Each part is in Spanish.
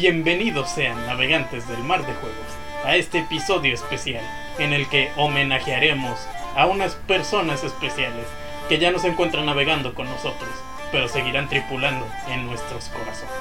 Bienvenidos sean navegantes del mar de juegos a este episodio especial en el que homenajearemos a unas personas especiales que ya no se encuentran navegando con nosotros, pero seguirán tripulando en nuestros corazones.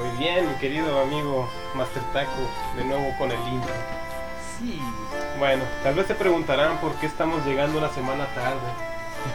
Muy bien, mi querido amigo Master Taco, de nuevo con el intro. Sí, Bueno, tal vez te preguntarán por qué estamos llegando una semana tarde.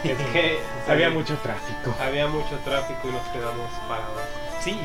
Es que Había mucho tráfico. había mucho tráfico y nos quedamos parados. Sí,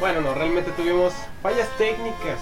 Bueno, no, realmente tuvimos fallas técnicas.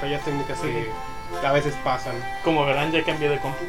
Fallas técnicas que a veces pasan. como verán ya cambié de compu.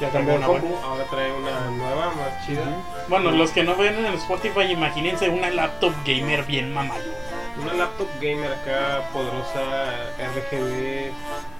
Ya cambió Una compu, buena. ahora trae una nueva, más chida. Bueno, los que no ven en el Spotify, imagínense una laptop gamer bien mamalona. Una laptop gamer acá poderosa, RGB,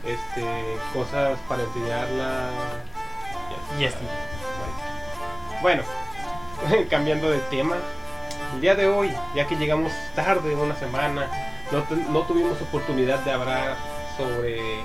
este, cosas para enfriarla. Y así. Bueno, cambiando de tema, el día de hoy, ya que llegamos tarde una semana, no, no tuvimos oportunidad de hablar sobre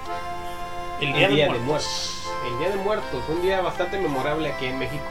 El día, el Día de de Muertos. Muertos. El Día de Muertos, un día bastante memorable aquí en México.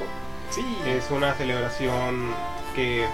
Sí, Es una celebración que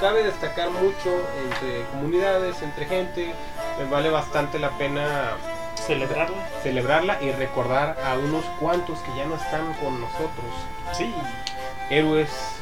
cabe destacar mucho entre comunidades, entre gente. Vale bastante la pena celebrarla. celebrarla y recordar a unos cuantos que ya no están con nosotros. Sí, Héroes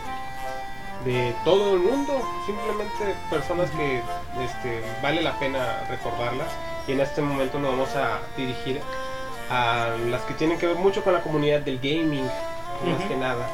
de todo el mundo, simplemente personas que este, vale la pena recordarlas. Y en este momento nos vamos a dirigir a las que tienen que ver mucho con la comunidad del gaming, más que nada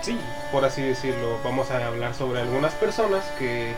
sí, por así decirlo, vamos a hablar sobre algunas personas que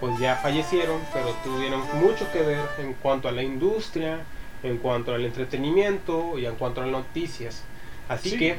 pues ya fallecieron, pero tuvieron mucho que ver en cuanto a la industria, en cuanto al entretenimiento y en cuanto a las noticias. Así Sí. que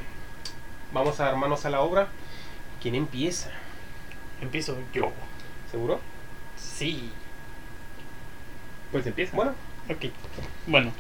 vamos a dar manos a la obra. ¿Quién empieza? Empiezo yo. ¿Seguro? Sí, Pues empieza. Bueno, ok. Bueno,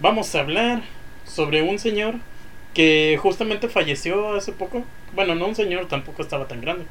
vamos a hablar sobre un señor que justamente falleció hace poco. Bueno, no un señor, tampoco estaba tan grande.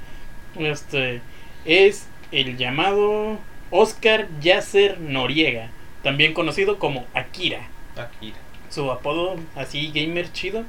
Este es el llamado Oscar Yasser Noriega, también conocido como Akira. Akira. su apodo así gamer chido.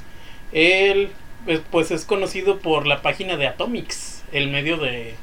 Él eh, pues es conocido por la página de Atomics, el medio de,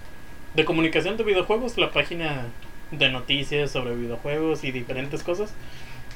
de comunicación de videojuegos, la página de noticias sobre videojuegos y diferentes cosas.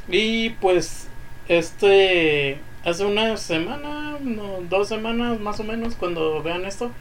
Y pues este hace una semana, no, dos semanas más o menos cuando vean esto,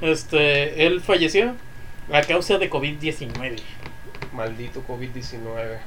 este él falleció a causa de COVID-19. Maldito COVID-19.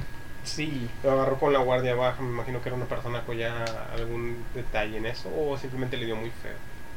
Sí, Lo agarró con la guardia baja, me imagino que era una persona con ya algún detalle en eso, o simplemente le dio muy feo.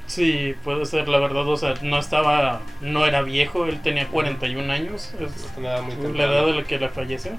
Sí, puede ser, la verdad, o sea, no estaba, no era viejo, él tenía 41 años, es Nada muy la edad de la que le falleció.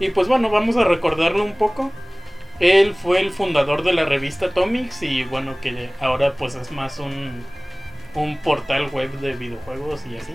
Y pues bueno, vamos a recordarlo un poco. Él fue el fundador de la revista Atomics y bueno, que ahora pues es más un, un portal web de videojuegos y así.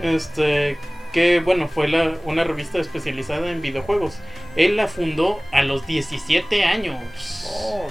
Este, que bueno, fue la, una revista especializada en videojuegos. Él la fundó a los 17 años. Oh,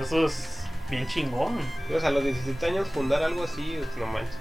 Eso es bien chingón. Dios, a los 17 años fundar algo así, no manches.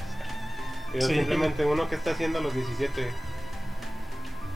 Sí. Simplemente uno que está haciendo a los 17.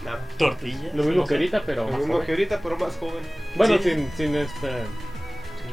Nada. Tortillas. Lo mismo no que sé. ahorita, pero Lo más mismo joven. que ahorita, pero más joven. Bueno, Sí. sin, sin este.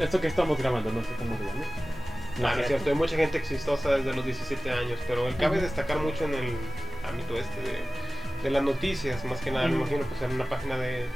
Esto que estamos grabando, no sé cómo se llama. No, es cierto, hay mucha gente exitosa desde los 17 años, pero él cabe destacar mucho en el ámbito este de, de las noticias, más que nada, me imagino, pues en una página de.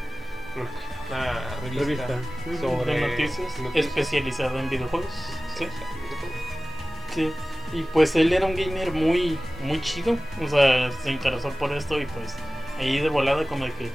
Una, una revista, Revista. sobre de noticias, noticias. especializado en videojuegos. Sí. Sí. Sí. Y pues él era un gamer muy, muy chido. O sea, se interesó por esto y pues ahí de volada como de que,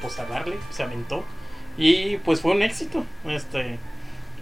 pues a darle, se aventó. Y pues fue un éxito. Este,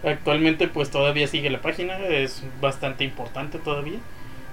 actualmente pues todavía sigue la página, es bastante importante todavía.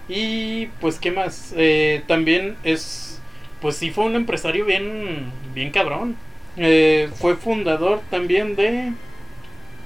Y pues qué más, Eh, también es, pues sí fue un empresario bien, bien cabrón. Eh, fue fundador también de,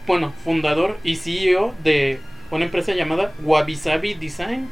bueno, fundador y CEO de una empresa llamada Wabi Sabi Design.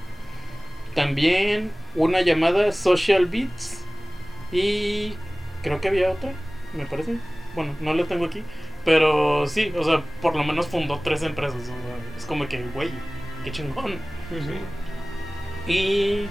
También una llamada Social Beats. Y creo que había otra, me parece. Bueno, no la tengo aquí. Pero sí, o sea, por lo menos fundó tres empresas. o sea, es como que, güey, qué chingón. Y.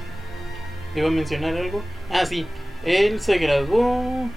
Iba a mencionar algo. Ah, sí. Él se graduó.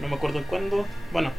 No me acuerdo cuándo. Bueno,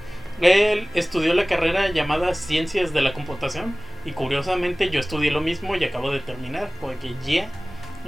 él estudió la carrera llamada Ciencias de la Computación. Y curiosamente yo estudié lo mismo y acabo de terminar. Porque ya.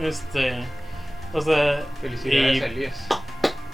Este. O sea. Felicidades Elías.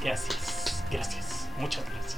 Gracias, gracias, muchas gracias.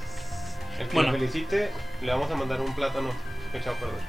El que Bueno. lo felicite, le vamos a mandar un plátano echado a perder.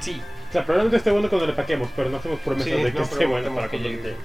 Sí, O sea, probablemente esté bueno cuando le paquemos, pero no hacemos promesas Sí, de que no esté bueno para que cuando llegue. llegue.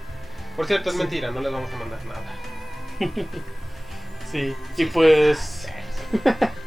Por cierto, es Sí. mentira, no les vamos a mandar nada. sí. Y pues.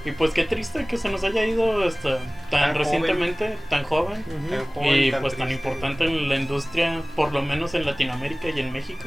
Y pues qué triste que se nos haya ido hasta tan, Tan recientemente, tan joven. Ujú. Tan joven, Y tan pues tan importante en la industria, por lo menos en Latinoamérica y en México.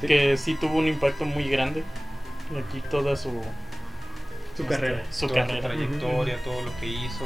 Sí. Que sí tuvo un impacto muy grande. Aquí toda su, Su este, carrera. Su Toda carrera. trayectoria, todo lo que hizo.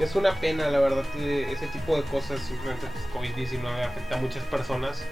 Es una pena, la verdad, que ese tipo de cosas, simplemente pues, COVID-19 afecta a muchas personas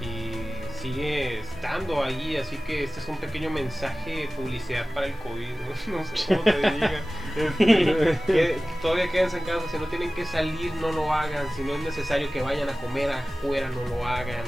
y sigue estando ahí, así que este es un pequeño mensaje de publicidad para el COVID, no, No sé cómo te diga. Este, que todavía quédense en casa, si no tienen que salir, no lo hagan, si no es necesario que vayan a comer afuera, no lo hagan.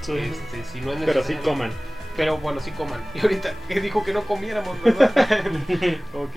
Sí. Este, si no es Pero sí coman. pero bueno, sí coman. Y ahorita que dijo que no comiéramos, ¿verdad? ok.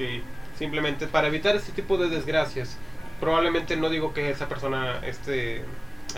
Simplemente para evitar este tipo de desgracias. Probablemente no digo que esa persona este,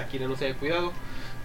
aquí no se haya cuidado.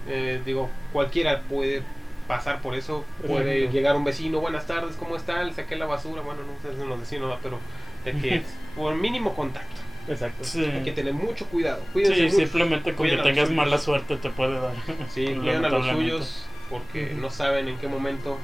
Eh, digo, cualquiera puede pasar por eso. Puede Exacto. llegar un vecino, buenas tardes, ¿cómo está? Le saqué la basura. Bueno, no sé si los vecinos, pero de que por mínimo contacto. Exacto. Sí. Hay que tener mucho cuidado. Cuídense Sí, mucho. simplemente con Cuiden tengas mala suerte te puede dar. Sí, cuidan a los suyos porque no saben en qué momento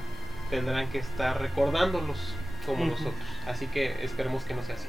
tendrán que estar recordándolos como nosotros. Así que esperemos que no sea así.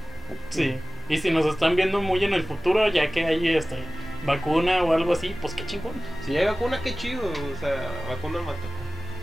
Sí. Y si nos están viendo muy en el futuro, ya que hay este vacuna o algo así, pues qué chingón. Si hay vacuna, qué chido. O sea, vacuna mata.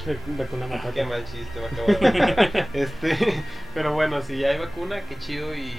Vacuna Ah, matata. qué mal chiste, va a acabar. este, pero bueno, si ya hay vacuna, qué chido y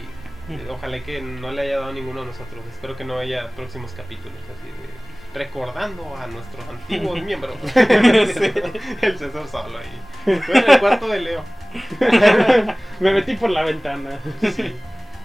eh, ojalá que no le haya dado a ninguno de nosotros. Espero que no haya próximos capítulos así de recordando a nuestros antiguos miembros. El César solo ahí. En el cuarto de Leo. Me metí por la ventana. Sí.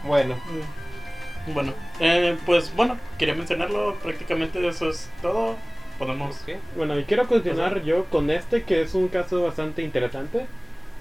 Bueno, Bueno, eh, pues bueno, quería mencionarlo, prácticamente eso es todo. Podemos... ok. Bueno, y quiero continuar yo con este, que es un caso bastante interesante,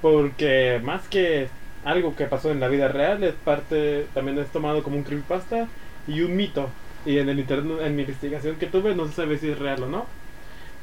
porque más que algo que pasó en la vida real, es parte, también es tomado como un creepypasta y un mito. Y en el internet, en mi investigación que tuve, no se sabe si es real o no.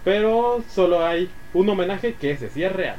Pero solo hay un homenaje que ese sí es real.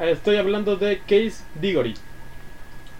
Estoy hablando de Case Digory.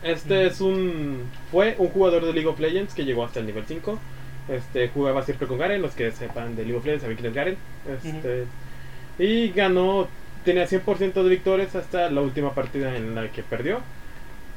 Este es un fue un jugador de League of Legends que llegó hasta el nivel 5. Este jugaba siempre con Garen, los que sepan de League of Legends saben quién es Garen. Este, Y ganó, tenía 100% de victorias hasta la última partida en la que perdió.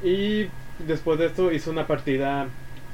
Y después de esto hizo una partida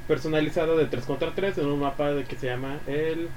personalizada de 3 contra 3 en un mapa de- que se llama el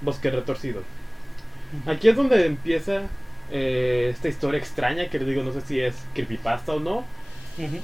Bosque Retorcido. Aquí es donde empieza eh, esta historia extraña que les digo, no sé si es creepypasta o no.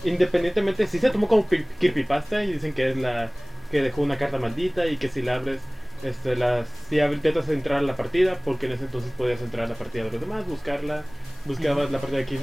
Independientemente, si se tomó como cre- creepypasta y dicen que es la que dejó una carta maldita y que si la abres, este, las, si intentas entrar a la partida, porque en ese entonces podías entrar a la partida de los demás, buscarla, buscabas la partida de Kiss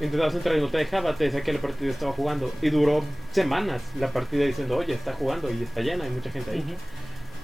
intentabas entrar y no te dejaba, te decía que la partida estaba jugando y duró semanas la partida diciendo, oye, está jugando y está llena, hay mucha gente ahí.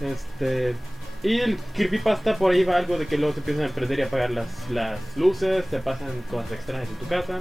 Este. Y el creepypasta por ahí va algo de que luego se empiezan a prender y apagar las, las luces, te pasan cosas extrañas en tu casa.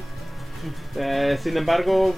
Eh, sin embargo,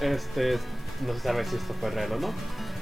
este no se sabe si esto fue real o no.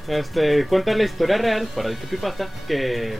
Este cuenta la historia real, para el creepypasta, que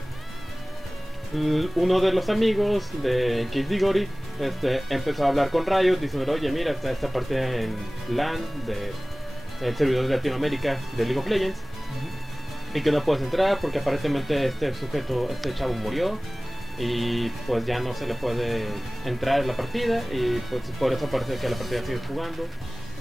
uno de los amigos de Kid Diggory este, empezó a hablar con Riot diciendo, oye mira, está esta parte en LAN de el servidor de Latinoamérica de League of Legends y que no puedes entrar porque aparentemente este sujeto, este chavo murió y pues ya no se le puede entrar en la partida y pues por eso parece que la partida sigue jugando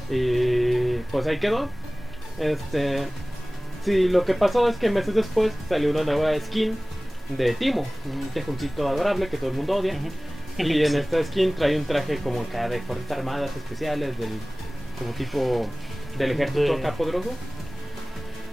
y pues ahí quedó. Este, sí, lo que pasó es que meses después salió una nueva skin de Timo, un tejoncito adorable que todo el mundo odia. Ujú. Y en esta skin trae un traje como acá de fuerzas armadas especiales, del, como tipo del ejército De- acá poderoso.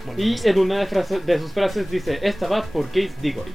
Bueno, Y en una de, frase- de sus frases dice, esta va por Case Diggory.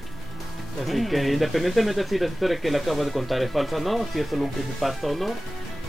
Así Mm. que independientemente si la historia que le acabo de contar es falsa o no, si es solo un creepypasta o no,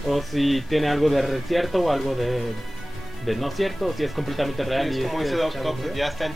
o si tiene algo de cierto o algo de, de no cierto, o si es completamente real. es y como dice Doc ya está en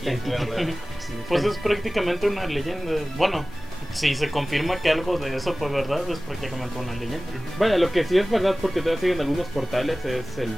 Sí, en es. Sí, pues es prácticamente una leyenda. Bueno, si se confirma que algo de eso fue verdad, es prácticamente una leyenda. Vaya, lo que sí es verdad porque todavía siguen algunos portales es el,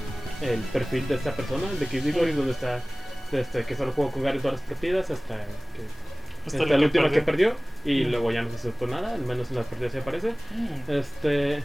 el perfil de esta persona, el de Kiss Diggory, donde está este, que solo jugó con Gary todas las partidas hasta que Hasta hasta la última que perdió. perdió y Mm. luego ya no se supo nada, al menos en las partidas se aparece. Mm. Este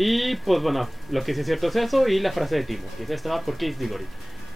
Y pues bueno, lo que sí es cierto es eso y la frase de Timo, que esta va por Case Diggory.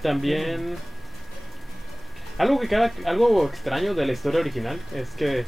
También algo que queda algo extraño de la historia original es que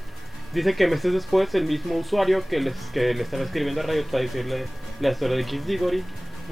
dice que meses después el mismo usuario que les que le estaba escribiendo a Riot para decirle la historia de Case Diggory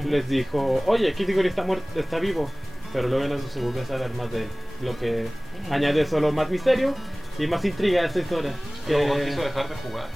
les dijo, "Oye, Case Diggory está muerto, está vivo." Pero luego no se vuelve a saber más de él, lo que añade solo más misterio y más intriga a esta historia. Que, No quiso dejar de jugar.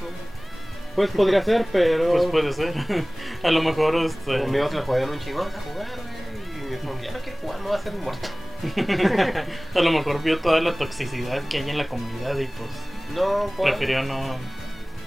pues podría ser, pero Pues puede ser. a lo mejor este. Conmigo se le jodían un chingón a jugar, güey. Y me dijo, ya no quiero jugar, no va a ser muerto. A lo mejor vio toda la toxicidad que hay en la comunidad y pues No, pues, prefirió no.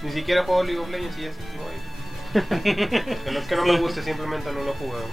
Ni siquiera juego League of Legends y ya se quedó ahí. Que no es que no me guste, simplemente no lo he jugado.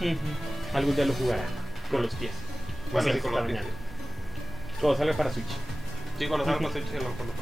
Ujú. algún día lo jugará con los pies. Bueno, Sí, sí, con los pies. mañana. Cuando salga para Switch. Sí, con los arcos hechos y lo con los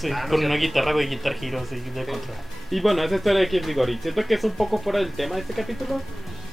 Sí, Ah, no con sé. una guitarra de Guitar Hero así de Sí. control. Y bueno, esa historia de Kid Ligori. Siento que es un poco fuera del tema de este capítulo.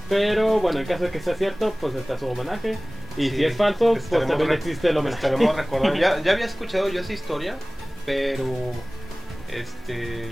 Pero bueno, en caso de que sea cierto, pues está su homenaje. Y Sí, si es falso, pues estaremos también existe el homenaje. Estaremos recordando. Ya, ya había escuchado yo esa historia, pero. Este.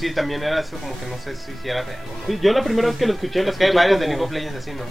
Sí, también era eso como que no sé si, si era real o no. Sí, yo la primera vez que lo escuché, lo es que hay escuché varios de League of Legends así, ¿no?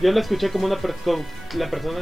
Yo lo escuché como una persona, la persona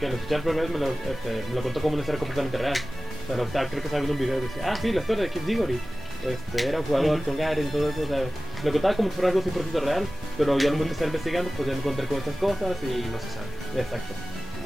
que lo escuché la primera vez me lo, este, me lo contó como una historia completamente real. O sea, lo estaba- creo que estaba viendo un video y decía, ah, sí, la historia de Kid Diggory. Este, era un jugador Ujú. con Garen y todo eso. O sea, lo contaba como si fuera algo 100% real. Pero yo al momento de estar investigando, pues ya me encontré con estas cosas Y y... no se sabe. Exacto.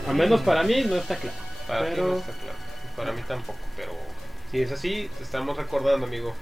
Al menos para mí no está claro. Para ti Pero- no está claro. Para mí tampoco, pero. Si es así, te estamos recordando, amigo.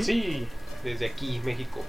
Sí, Desde aquí, México.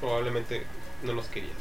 Probablemente no nos querías.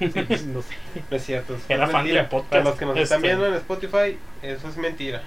no sé. No es cierto. es Era fan mentira. del podcast, Para los que nos están este. viendo en Spotify, eso es mentira.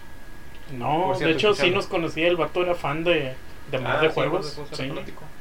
no, Por de cierto, hecho sí escuchando. nos conocía, el vato era fan de, de más Ah, de sí, juegos. de Sí.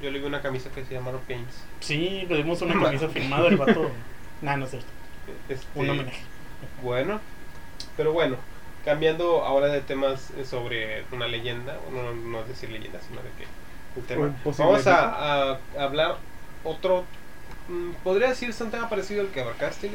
Yo le vi una camisa que se llama Rock Games. sí, le dimos una camisa firmada, el vato. Nah, no es cierto, Este, un homenaje. Bueno, pero bueno, cambiando ahora de temas eh, sobre una leyenda, no, no es decir leyenda, sino de que tema. Vamos a, a hablar otro, podría decirse un tema parecido al que abarcaste,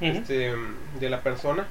este, de la persona,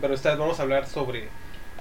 pero esta vez vamos a hablar sobre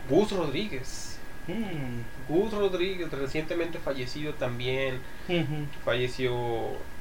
Gus Rodríguez. Mm, Gus Rodríguez, recientemente fallecido también, falleció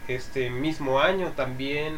este mismo año también.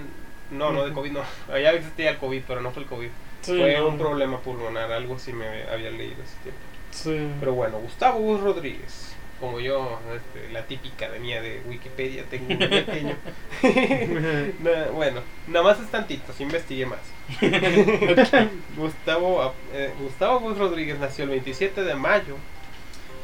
No, no de. COVID, no. Ya existía el COVID, pero no fue el COVID. Sí, fue no, un problema pulmonar, algo así me había leído ese tiempo. Sí. Pero bueno, Gustavo Gus Rodríguez, como yo, este, la típica de mía de Wikipedia, tengo un pequeño. Bueno, nada más es tantito, si investigué más. Gustavo, eh, Gustavo Gus Rodríguez nació el 27 de mayo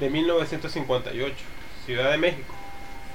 de 1958, Ciudad de México.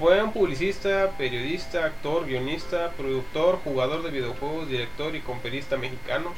Fue un publicista, periodista, actor, guionista, productor, jugador de videojuegos, director y comperista mexicano.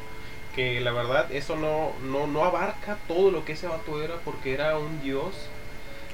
Que la verdad eso no, no, no abarca todo lo que ese vato era porque era un dios.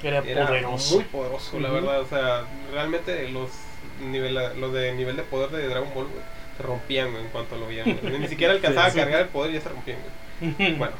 Era, Era poderoso. muy poderoso, la verdad. O sea, realmente los, nivel, los de nivel de poder de Dragon Ball güey, se rompían güey, en cuanto lo veían. Ni siquiera alcanzaba Sí, sí. a cargar el poder y ya se rompían. güey. Bueno,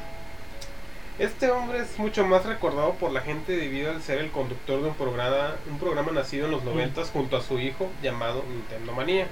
este hombre es mucho más recordado por la gente debido al ser el conductor de un programa, un programa nacido en los 90 junto a su hijo llamado Nintendo Manía.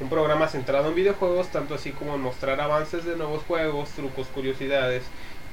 Un programa centrado en videojuegos, tanto así como en mostrar avances de nuevos juegos, trucos, curiosidades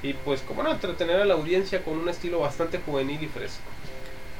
y pues como no, entretener a la audiencia con un estilo bastante juvenil y fresco.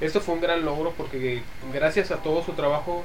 Esto fue un gran logro porque gracias a todo su trabajo,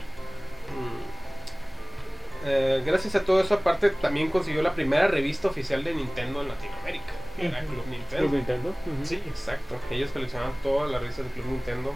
mm, eh, gracias a todo eso aparte también consiguió la primera revista oficial de Nintendo en Latinoamérica. que Era. Club Club Nintendo. Nintendo. ujú. Sí, exacto. Ellos coleccionaban todas las revistas de Club Nintendo.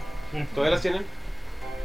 ¿Todavía las tienen?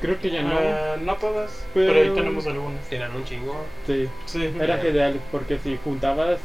Creo que ya no. Ah, no todas, pero... Pero- ahí tenemos algunas. Tienen un chingo. Sí. Sí. Era genial porque si juntabas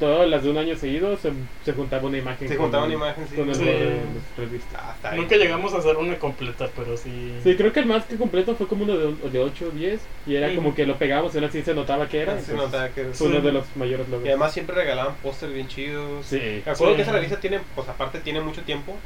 todas las de un año seguido, se, se juntaba una imagen. Se con- juntaba una imagen, sí. Con el Sí. de revista. Ah. Nunca llegamos a hacer una completa, pero sí. Sí, creo que el más que completo fue como uno de, de 8 o 10 y era como que lo pegábamos y aún así se notaba que era. Ah, Se notaba que era- Fue uno de los mayores logros. Y además siempre regalaban pósters bien chidos. sí. Me acuerdo Sí. que esa revista tiene, pues aparte tiene mucho tiempo.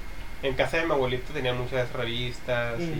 En casa de mi abuelito tenía muchas revistas y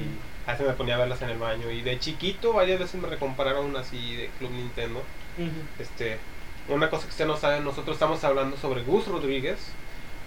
a veces me ponía a verlas en el baño. Y de chiquito varias veces me recompararon así de Club Nintendo. Este, una cosa que usted no sabe, nosotros estamos hablando sobre Gus Rodríguez,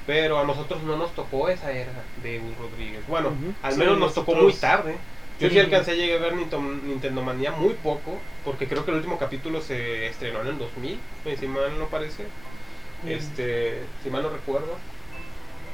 pero a nosotros no nos tocó esa era de Gus Rodríguez. Bueno, Ujú. al Sí, menos nos tocó nosotros- muy tarde. Yo sí Sí. alcancé a llegar a ver Nintendo, Manía muy poco, porque creo que el último capítulo se estrenó en el 2000, eh, si mal no parece. Este, si mal no recuerdo.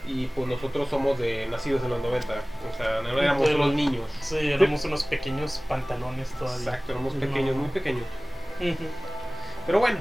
y pues nosotros somos de nacidos en los 90. O sea, no éramos los niños. Sí, éramos unos pequeños pantalones todavía. Exacto, éramos No. pequeños, muy pequeños. Pero bueno,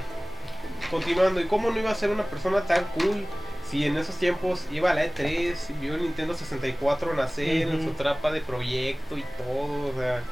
continuando, ¿y cómo no iba a ser una persona tan cool si en esos tiempos iba a la E3, vio el Nintendo 64 nacer en su trapa de proyecto y todo? O sea,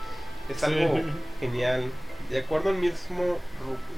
es Sí. algo genial. De acuerdo al mismo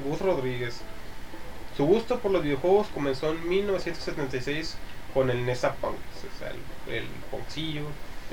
Gus Rodríguez, su gusto por los videojuegos comenzó en 1976 con el NESA Punk, o sea, el, el punkcillo.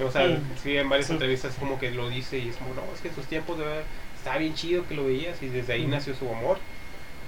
O sea, sí, en varias Sí. entrevistas como que lo dice y es como, no, es que en sus tiempos de verdad, estaba bien chido que lo veías y desde ahí nació su amor.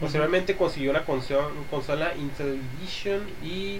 Posteriormente consiguió una consola, consola Intellivision y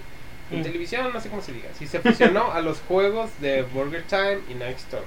Mm. Intellivision, no sé cómo se diga. Sí, se fusionó a los juegos de Burger Time y Night Storm.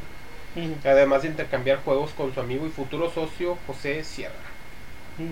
Ujú. Además de intercambiar juegos con su amigo y futuro socio José Sierra. Ujú.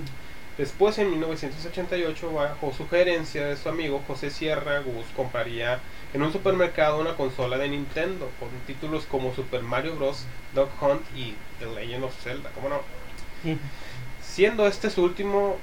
Después, en 1988, bajo sugerencia de su amigo José Sierra, Gus compraría en un supermercado una consola de Nintendo con títulos como Super Mario Bros., Dog Hunt y The Legend of Zelda. ¿Cómo no? Siendo este su último,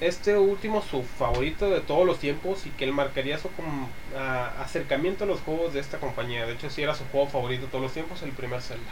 este último su favorito de todos los tiempos y que él marcaría su como, ah, acercamiento a los juegos de esta compañía. De hecho, si era su juego favorito de todos los tiempos, el primer Zelda.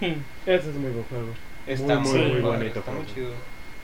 Ujú. Ese es muy buen juego. Está Muy, muy, muy padre, bonito Está muy juego. chido.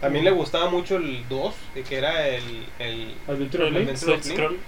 También le gustaba mucho el 2, de que era el, el Adventure El. Adventure Link. scroll.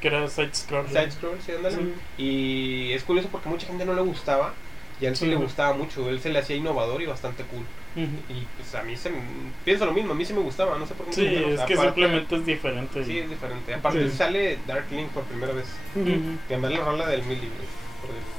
Que era side scroll. side scroll, sí, ándale. Sí. Y es curioso porque mucha gente no le gustaba y a él sí le gustaba mucho. Él se le hacía innovador y bastante cool. Y pues a mí se me- pienso lo mismo, a mí sí me gustaba, no sé por qué. Sí, no- es que aparte- simplemente es diferente. Sí, es diferente. Aparte Sí. sale Dark Link por primera vez. Ujú. Ujú. Cambiar la rola del Millie.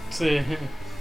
Sí.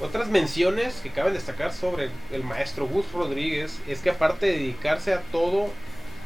Otras menciones que caben destacar sobre el maestro Gus Rodríguez es que aparte de dedicarse a todo,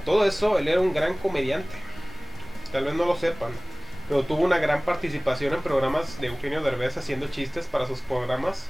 todo eso, él era un gran comediante. Tal vez no lo sepan, pero tuvo una gran participación en programas de Eugenio Derbez haciendo chistes para sus programas.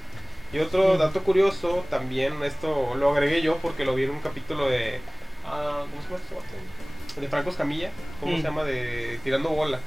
Y otro Mm. dato curioso, también esto lo agregué yo porque lo vi en un capítulo de... ah, ¿Cómo se llama vato? De Franco Escamilla, ¿cómo Mm. se llama? De Tirando Bola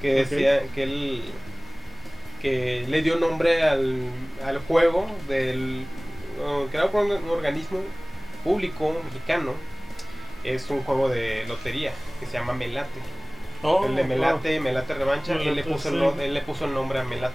que decía que él que le dio nombre al, al juego del uh, creado por un organismo público mexicano es un juego de lotería que se llama Melate Oh, el de Melate Melate revancha él le puso el, sí. él le puso el nombre a Melate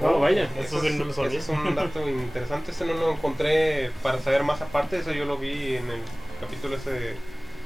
Oh, vaya. Eso sí no lo sabía. ese es un dato interesante este no lo encontré para saber más aparte eso yo lo vi en el capítulo ese de,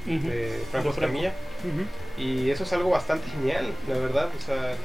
de Franco De Franco. Escamilla Ujú. y eso es algo bastante genial, la verdad. O sea,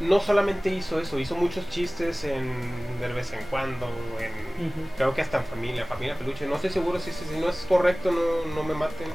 no solamente hizo eso, hizo muchos chistes en de vez en cuando, en, Ujú. creo que hasta en familia, familia peluche. No estoy seguro si, si no es correcto, no, no me maten.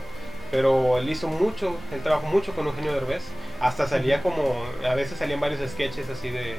Pero él hizo mucho, él trabajó mucho con Eugenio Derbez. Hasta salía como, a veces salían varios sketches así de,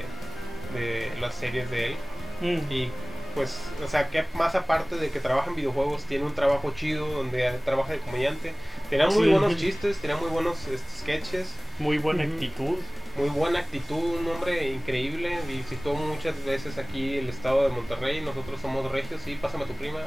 de las series de él. Ujú. Y pues, o sea, que más aparte de que trabaja en videojuegos, tiene un trabajo chido donde trabaja de comediante. Tenía muy Sí. buenos chistes, tenía muy buenos este, sketches, Muy buena actitud. muy buena actitud, un hombre increíble. Visitó muchas veces aquí el estado de Monterrey. Nosotros somos regios, sí, pásame a tu prima.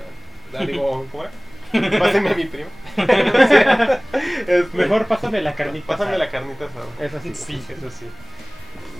Ah, digo, ¿cómo era? Pásame a mi prima. Este, Mejor pásame la carnita. Pásame asada. la carnita asada. Es así. Sí, eso sí.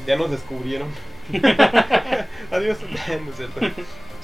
Ya nos descubrieron. Adiós. No es cierto.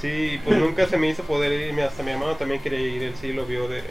Sí, pues nunca se me hizo poder irme. Hasta mi hermano también quería ir. Él sí lo vio de,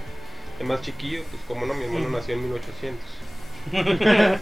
de más chiquillo. Pues como no, mi hermano nació en 1800.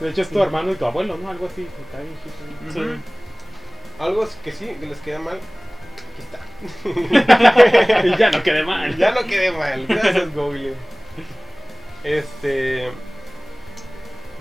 De hecho, es tu hermano y tu abuelo, ¿no? Algo así. Está bien. Sí. Algo es que sí, que les queda mal. Aquí está. y ya no quedé mal. ya no quedé mal. Gracias, Google. Este.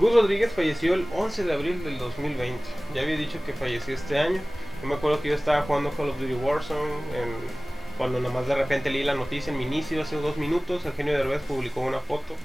Gus Rodríguez falleció el 11 de abril del 2020. Ya había dicho que falleció este año. Yo me acuerdo que yo estaba jugando Call of Duty Warzone. en- cuando nomás de repente leí la noticia en mi inicio hace dos minutos, Eugenio Derbez publicó una foto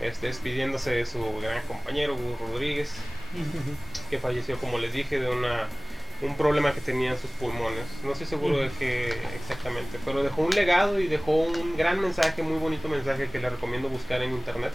este, despidiéndose de su gran compañero Gus Rodríguez, que falleció, como les dije, de una, un problema que tenía en sus pulmones. No estoy seguro de qué exactamente, pero dejó un legado y dejó un gran mensaje, muy bonito mensaje que le recomiendo buscar en internet,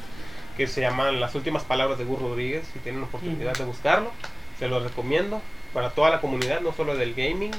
que se llama Las últimas palabras de Gus Rodríguez. Si tienen oportunidad de buscarlo, se lo recomiendo para toda la comunidad, no solo del gaming,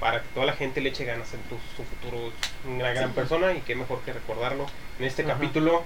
para que toda la gente le eche ganas en tu, su futuro. Es una gran Sí. persona y qué mejor que recordarlo en este Ajá. capítulo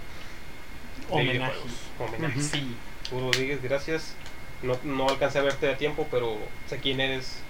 de Homenaje. Homenaje. Sí, Gus Rodríguez, gracias. No, no alcancé a verte a tiempo, pero sé quién eres,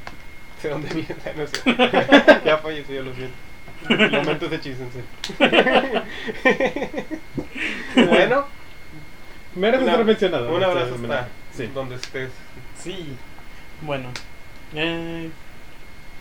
sé dónde vienes. No sé. ya falleció, lo siento. Lamento ese chiste, en serio. bueno, Merece ser mencionado. Un abrazo homenaje. hasta Sí. donde estés. Sí. Bueno. Eh,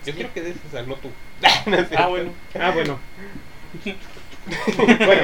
Yo quiero que des esa, no tú. ah, bueno. Ah, bueno. bueno.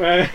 Eh,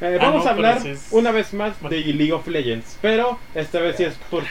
eh, Ah, vamos no, a hablar sí es- una vez más de League of Legends, pero esta vez sí es por...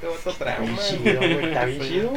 Te vas a trauma. chido, güey, está bien Sí. chido.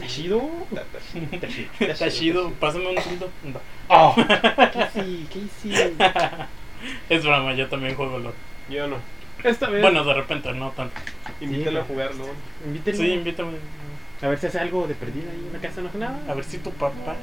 ¿Está chido? Está chido. Pásame un. No. Oh, ¿Qué sí? ¿Qué sí? Es broma, yo también juego LOL. Yo no. Esta vez... Bueno, de repente, no tanto. Invítalo a Sí. jugarlo. invítenlo. Sí, invítame. A ver si hace algo de perdida ahí en la casa, no hace nada. A ver si tu papá.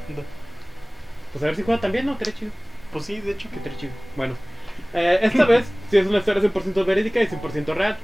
Pues a ver si juega también, ¿no? Estaría chido. Pues sí, de hecho. Que estaría chido. Bueno, eh, esta vez sí es una historia 100% verídica y 100% real.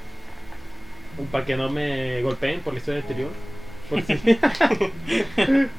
Para que no me golpeen por la historia anterior. Por si-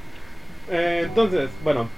Eh, entonces, bueno.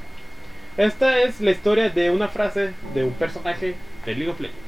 Esta es la historia de una frase de un personaje de League of Legends.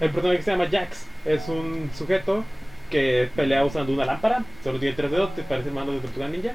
El personaje se llama Jax. Es un sujeto que pelea usando una lámpara. Solo tiene tres dedos, te parece mano de tortuga ninja.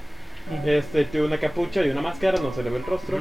Este tiene una capucha y una máscara, no se le ve el rostro.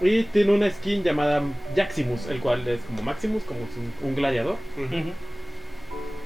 Y tiene una skin llamada Jaximus, el cual es como Maximus, como un, un gladiador.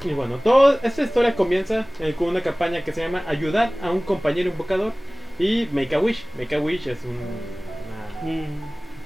Y bueno, toda esta historia comienza eh, con una campaña que se llama Ayudar a un compañero invocador y Make a Wish. Make a Wish es un-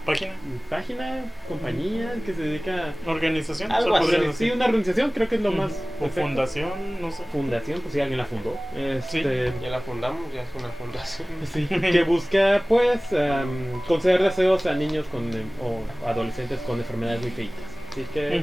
Página. página, compañía que se dedica Organización. Algo así, a... Sí, una organización, creo que es lo Ujú. más... O fundación, no sé. Fundación, pues si alguien la fundó. Este, Ya la fundamos, ya es una fundación. Sí, que busca pues em, conceder deseos a niños con em, o adolescentes con enfermedades muy feitas. Así que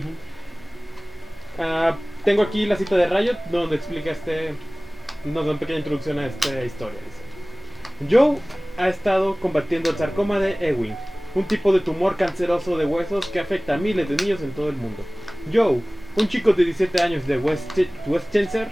ah, tengo aquí la cita de Riot donde explica este nos da una pequeña introducción a esta historia. Dice, Joe ha estado combatiendo el sarcoma de Ewing, un tipo de tumor canceroso de huesos que afecta a miles de niños en todo el mundo. Joe, un chico de 17 años de West Westchester,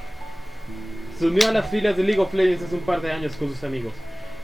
se unió a las filas de League of Legends hace un par de años con sus amigos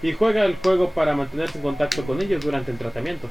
y juega el juego para mantenerse en contacto con ellos durante el tratamiento.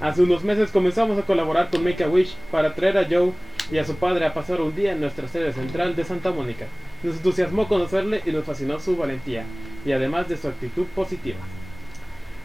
Hace unos meses comenzamos a colaborar con Make a Wish para traer a Joe y a su padre a pasar un día en nuestra sede central de Santa Mónica. Nos entusiasmó conocerle y nos fascinó su valentía y además de su actitud positiva.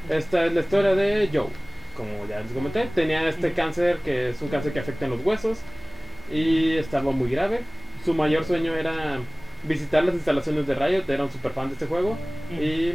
Esta es la historia de Joe. Como ya les comenté, tenía este cáncer que es un cáncer que afecta en los huesos y estaba muy grave. Su mayor sueño era visitar las instalaciones de Riot, era un super fan de este juego y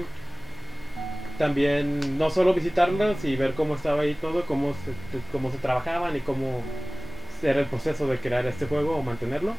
también no solo visitarlas y ver cómo estaba ahí todo, cómo se, cómo se trabajaban y cómo era el proceso de crear este juego o mantenerlo,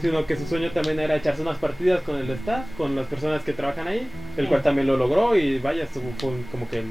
sino que su sueño también era echarse unas partidas con el staff, con las personas que trabajan ahí, el cual también lo logró y vaya, estuvo- fue como que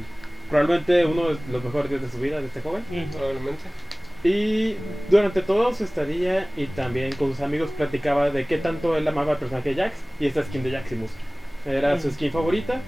probablemente uno de los mejores días de su vida de este joven. Ujú. Probablemente. Y durante todo su estadía y también con sus amigos platicaba de qué tanto él amaba al personaje de Jax y esta skin de Jaximus. Era su Mm. skin favorita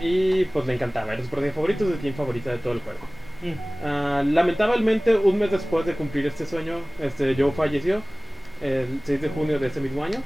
y pues le encantaba, era su personaje favorito, su skin favorita de todo el juego. Ah, lamentablemente, un mes después de cumplir este sueño, este Joe falleció el 6 de junio de ese mismo año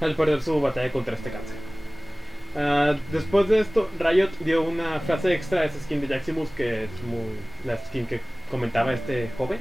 al perder su batalla contra este cáncer. Ah, después de esto, Riot dio una frase extra a esa skin de Jaximus, que es muy, la skin que comentaba este joven,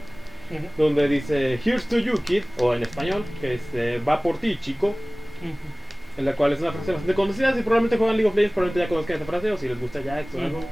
Ujú. donde dice Here's to you, kid, o en español, que es eh, Va por ti, chico, Ujú. en la cual es una frase bastante conocida. Si probablemente juegan League of Legends, probablemente ya conozcan esta frase, o si les gusta Jax o Ujú. algo.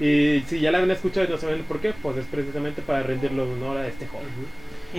Y si ya la habían escuchado y no saben por qué, pues es precisamente para rendirle honor a este joven.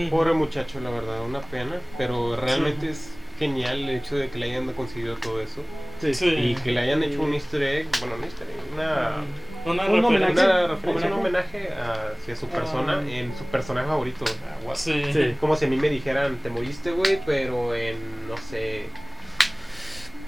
Pobre muchacho, la verdad, una pena. Pero realmente es genial el hecho de que le hayan conseguido todo eso. Sí. Sí. Y que le hayan hecho un easter egg, bueno, un easter egg, una, Una Un homenaje. referencia. una referencia, un Homenaje. homenaje hacia su persona Ah. en su personaje favorito. what? Sí. Sí. Como si a mí me dijeran, te moriste, güey, pero en, no sé,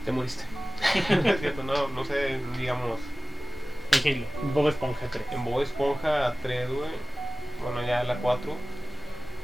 te moriste. es cierto, no, no sé, digamos, En Halo. Bob Esponja 3. en Bob Esponja 3, güey. Bueno, ya la 4.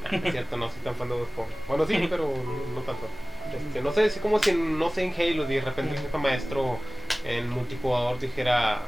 Es cierto, no soy tan fan de Bob Esponja. Bueno, sí, pero no, no tanto. Este, no sé, es como si, no sé, en Halo, de repente el jefe maestro en multijugador dijera,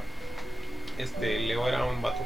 este, Leo era un vato.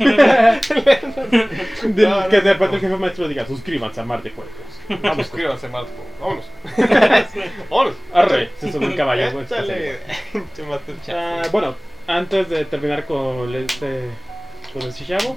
Del- No, no, que de no. repente el jefe maestro diga, suscríbanse a Mar de Juegos. Vamos, suscríbanse, Marco. Vámonos. Vámonos. Arre, se sube un caballo. güey, Échale. Che, mato, Ah, bueno, antes de terminar con este con este chavo,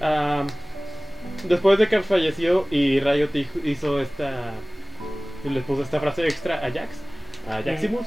ah, después de que falleció y Riot hi- hizo esta y le puso esta frase extra a Jax, a Jaximus,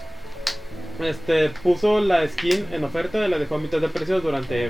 este puso la skin en oferta, la dejó a mitad de precio durante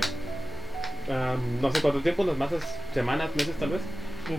am, no sé cuánto tiempo, unas más semanas, meses tal vez.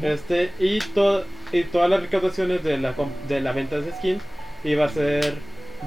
Este, y, to- y todas las recaudaciones de la, de la venta de skins iba a ser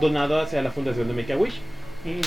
donado hacia la fundación de Make a Wish. Mm.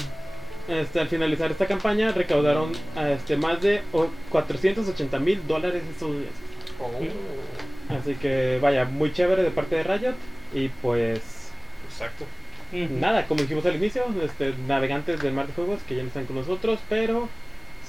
Este, al finalizar esta campaña recaudaron este, más de o- 480 mil dólares estadounidenses. Oh, Así que vaya, muy chévere de parte de Riot. Y pues exacto. Nada, como dijimos al inicio, este, navegantes del mar de juegos que ya no están con nosotros, pero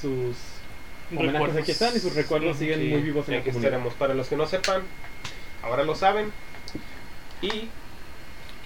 sus homenajes Recuerdos. aquí están y sus recuerdos siguen Sí, muy vivos en la comunidad. estaremos. Para los que no sepan, ahora lo saben. Y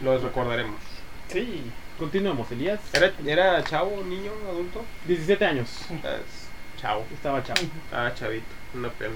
los recordaremos. Sí. Continuamos, Elías. ¿Era, era chavo, niño, adulto? 17 años. Es chavo. Estaba chavo. Ah, chavito. Una pena.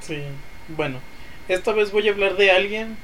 Sí, bueno, esta vez voy a hablar de alguien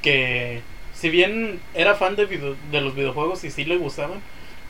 que, si bien era fan de, video- de los videojuegos y sí le gustaban,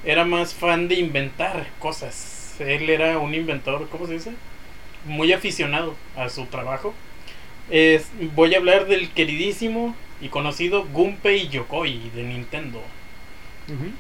era más fan de inventar cosas. Él era un inventor, ¿cómo se dice? Muy aficionado a su trabajo. Es, voy a hablar del queridísimo y conocido Gunpei Yokoi de Nintendo.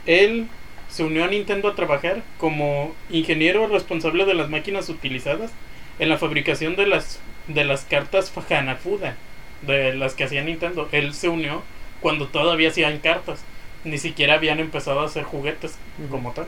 Él se unió a Nintendo a trabajar como ingeniero responsable de las máquinas utilizadas en la fabricación de las de las cartas Hanafuda, de las que hacía Nintendo. Él se unió cuando todavía hacían cartas, ni siquiera habían empezado a hacer juguetes como tal.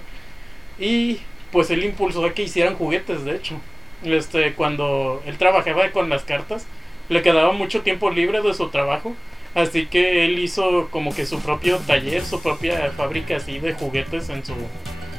Y pues él impulsó a que hicieran juguetes, de hecho. Este, cuando él trabajaba con las cartas, le quedaba mucho tiempo libre de su trabajo, así que él hizo como que su propio taller, su propia fábrica así de juguetes en su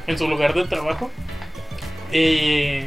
en su lugar de trabajo. Y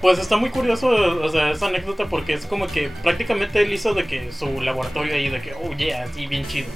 pues está muy curioso, o sea, esa anécdota porque es como que prácticamente él hizo de que su laboratorio ahí de que, oh yeah, así bien chido.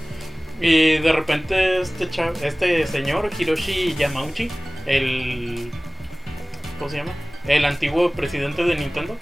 Y de repente este cha- este señor Hiroshi Yamauchi, el ¿cómo se llama? El antiguo presidente de Nintendo,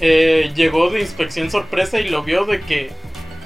eh, llegó de inspección sorpresa y lo vio de que,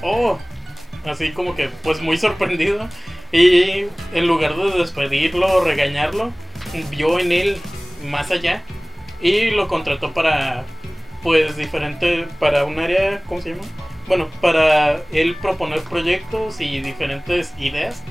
oh, así como que pues muy sorprendido. Y en lugar de despedirlo o regañarlo, vio en él más allá y lo contrató para, pues diferente, para un área, ¿cómo se llama? Bueno, para él proponer proyectos y diferentes ideas.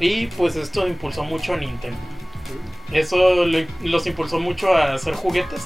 Y pues esto impulsó mucho a Nintendo. Eso los impulsó mucho a hacer juguetes.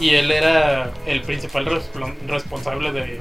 Y él era el principal respon- responsable de,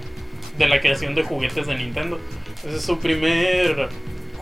de la creación de juguetes de Nintendo. Ese es su primer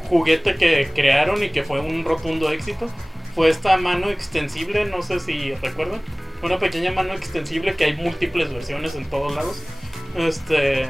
juguete que crearon y que fue un rotundo éxito. Fue esta mano extensible, no sé si recuerdan. Una pequeña mano extensible que hay múltiples versiones en todos lados. Este.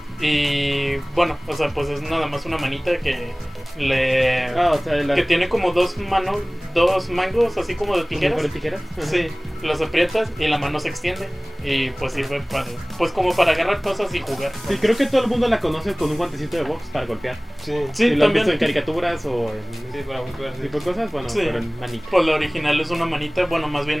Y bueno, o sea, pues es nada más una manita que le. Ah, o sea, la, que tiene como dos manos, dos mangos así como de tijeras. ¿Con tijeras? Sí, los aprietas y la mano se extiende. Y pues sirve para. Pues como para agarrar cosas y jugar. Sí, creo que todo el mundo la conoce con un guantecito de box para golpear. Sí. Sí, si lo han también. visto en caricaturas o en Sí, para volver ese tipo de cosas, bueno, Sí. pero en manita. Pues la original es una manita, bueno, más bien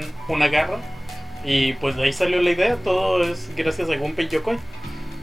una garra. Y pues de ahí salió la idea. Todo es gracias a Gunpei Yokoi.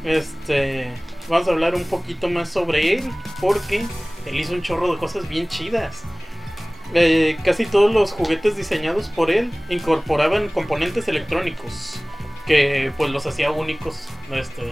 Este. Vamos a hablar un poquito más sobre él. Porque él hizo un chorro de cosas bien chidas. Eh, casi todos los juguetes diseñados por él incorporaban componentes electrónicos. Que pues los hacía únicos. Este.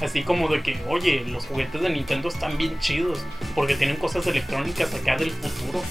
Así como de que, oye, los juguetes de Nintendo están bien chidos. Porque tienen cosas electrónicas acá del futuro.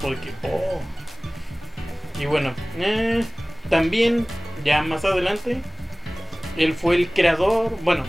Porque, oh. Y bueno, eh, también ya más adelante, él fue el creador. Bueno,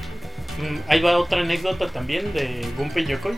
ahí va otra anécdota también de Gunpei Yokoi.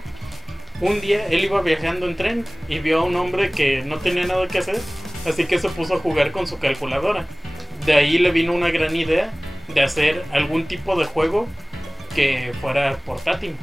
Un día él iba viajando en tren y vio a un hombre que no tenía nada que hacer, así que se puso a jugar con su calculadora. De ahí le vino una gran idea de hacer algún tipo de juego que fuera portátil.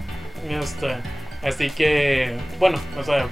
Este, así que, bueno, o sea,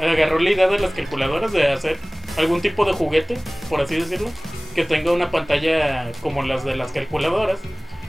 agarró la idea de las calculadoras de hacer algún tipo de juguete, por así decirlo, que tenga una pantalla como las de las calculadoras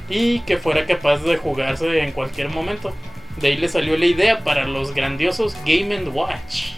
y que fuera capaz de jugarse en cualquier momento. De ahí le salió la idea para los grandiosos Game Watch.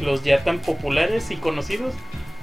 Los ya tan populares y conocidos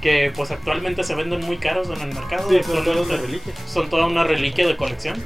que pues actualmente se venden muy caros en el mercado. Sí, son todas Actualmente las reliquias. son toda una reliquia de colección.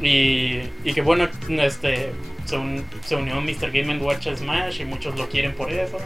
Y, y que bueno, este se, un- se unió Mr. Game Watch a Smash y muchos lo quieren por eso.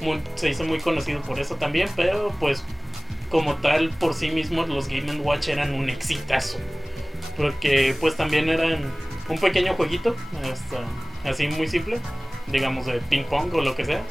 Muy- se hizo muy conocido por eso también, pero pues como tal por sí mismos los Game Watch eran un exitazo. Porque pues también eran un pequeño jueguito, hasta- así muy simple, digamos, de ping pong o lo que sea.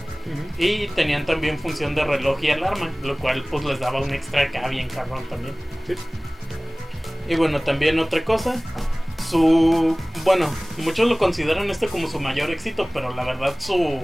Y tenían también función de reloj y alarma, lo cual pues les daba un extra acá bien cabrón también. Sí. Y bueno, también otra cosa, su... Bueno, muchos lo consideran este como su mayor éxito, pero la verdad su...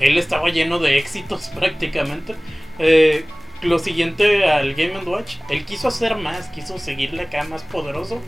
Él estaba lleno de éxitos prácticamente. Eh, lo siguiente al Game Watch, él quiso hacer más, quiso seguirle acá más poderoso.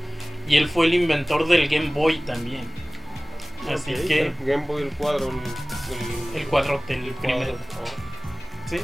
Y él fue el inventor del Game Boy también. Así que Game Boy, el cuadro, el, el, el cuadrote, el cuadro. primero. Oh. Sí.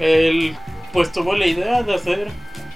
Él pues tuvo la idea de hacer,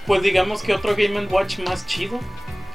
pues digamos que otro Game Watch más chido.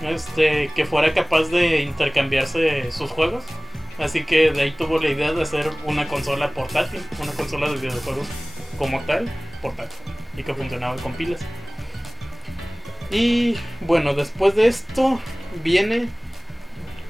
Este, que fuera capaz de intercambiarse sus juegos. Así que de ahí tuvo la idea de hacer una consola portátil, una consola de videojuegos como tal, portátil, y que funcionaba con pilas. Y bueno, después de esto viene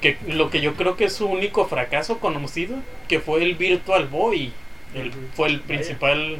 que lo que yo creo que es su único fracaso conocido, que fue el Virtual Boy. Él fue el Vaya. principal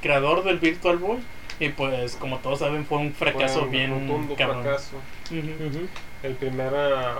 creador del Virtual Boy. Y pues, como todos saben, fue un fracaso Fue un bien cabrón. fracaso. Ujú. El primera,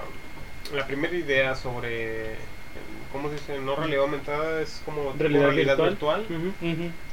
la primera idea sobre, ¿cómo se dice? No realidad aumentada, es como Realidad, virtual.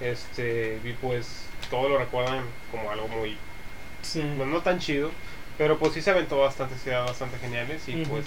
Este, y pues todos lo recuerdan como algo muy, Sí. pues, no tan chido, pero pues sí se aventó bastantes ideas bastante geniales y pues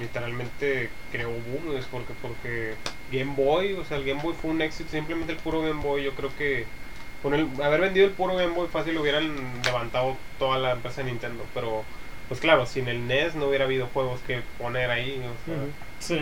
literalmente creó boom, es porque, porque Game Boy, o sea, el Game Boy fue un éxito, simplemente el puro Game Boy, yo creo que con el haber vendido el puro Game Boy fácil hubieran levantado toda la empresa de Nintendo, pero pues claro, sin el NES no hubiera habido juegos que poner ahí, o sea. Sí.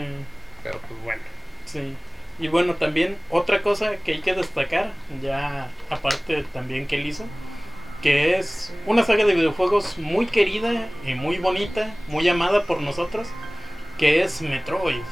pero pues bueno. Sí. Y bueno, también otra cosa que hay que destacar, ya aparte también que él hizo, que es una saga de videojuegos muy querida y muy bonita, muy amada por nosotros, que es Metroid.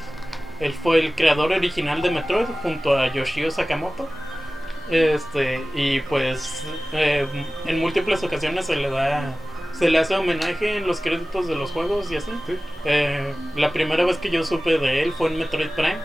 Él fue el creador original de Metroid junto a Yoshio Sakamoto. Este, y pues eh, en múltiples ocasiones se le da se le hace homenaje en los créditos de los juegos y así. Sí. Eh, la primera vez que yo supe de él fue en Metroid Prime.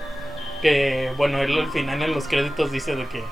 Que bueno, él al final en los créditos dice de que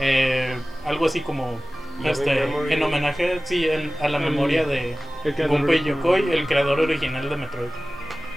eh, algo así como este, en homenaje sí, en- a la Mm. memoria de El Gunpei. Yokoi, el creador original de Metroid.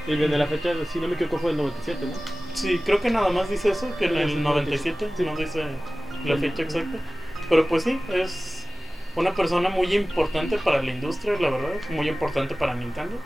Y viene la fecha, si no me equivoco, fue el 97, ¿no? Sí, creo que nada más dice eso, que en el sí, 97, sí. no dice la fecha exacta. Pero pues sí, es una persona muy importante para la industria, la verdad, muy importante para Nintendo.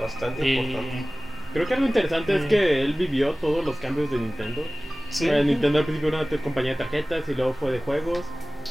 Bastante Y importante. Creo que algo interesante es Mm. que él vivió todos los cambios de Nintendo. sí, Eh, Nintendo al principio era una compañía de tarjetas y luego fue de juegos.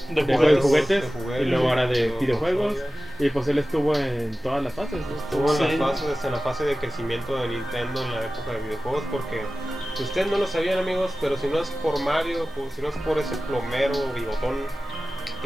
de de juegos. juguetes, y luego ahora de videojuegos. Y pues él estuvo en todas las fases. ¿no? Estuvo en, Sí. la fase, desde la fase de crecimiento de Nintendo en la época de videojuegos porque ustedes no lo sabían amigos, pero si no es por Mario, pues, si no es por ese plomero bigotón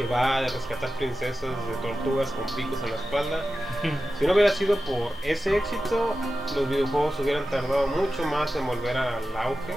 que va a rescatar princesas de tortugas con picos en la espalda, si no hubiera sido por ese éxito, los videojuegos hubieran tardado mucho más en volver al auge.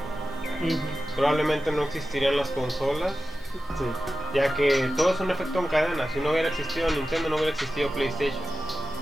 Probablemente no existirían las consolas, Sí. ya que todo es un efecto en cadena. Si no hubiera existido Nintendo, no hubiera existido PlayStation.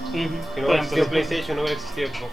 Ujú. Si no hubiera existido. PlayStation, no hubiera existido Xbox.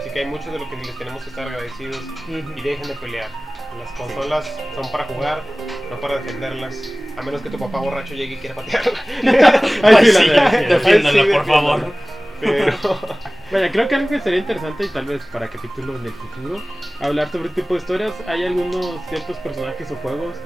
Así que hay mucho de lo que les tenemos que estar agradecidos y dejen de pelear. Las consolas son para jugar, no para defenderlas. A menos que tu papá borracho llegue y quiera patearla. Ay, sí, la sí, por favor. Pero Bueno, creo que algo que sería interesante y tal vez para capítulo en el futuro, hablar sobre tipo de historias. Hay algunos ciertos personajes o juegos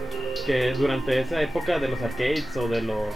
que durante esa época de los arcades o de los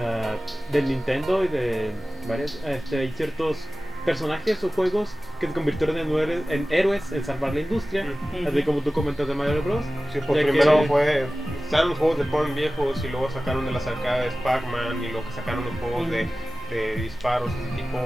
ah, del Nintendo y de varias, este, hay ciertos personajes o juegos que se convirtieron en, héroes- en héroes en salvar la industria, así como tú comentas de Mario Bros. sí, pues primero que- fue. Estaban los juegos de Pokémon viejos y luego sacaron de las arcades Pac-Man y luego que sacaron los juegos de, de disparos tipo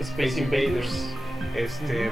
Space Invaders. Este.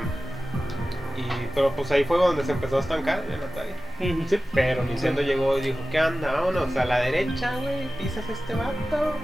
Y, pero pues ahí fue donde se empezó a estancar en Atari. Sí. Pero Nintendo llegó y dijo, ¿qué onda? Vámonos a la derecha, güey, pisas a este vato,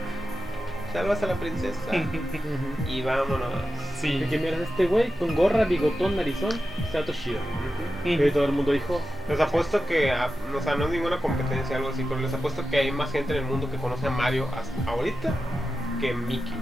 salvas a la princesa y vámonos. Sí. Y que miras este güey con gorra, bigotón, narizón, Sato Shida. Ujú. Y todo el mundo dijo, Les apuesto que, a- o sea, no es ninguna competencia algo así, pero les apuesto que hay más gente en el mundo que conoce a Mario hasta ahorita que Mickey.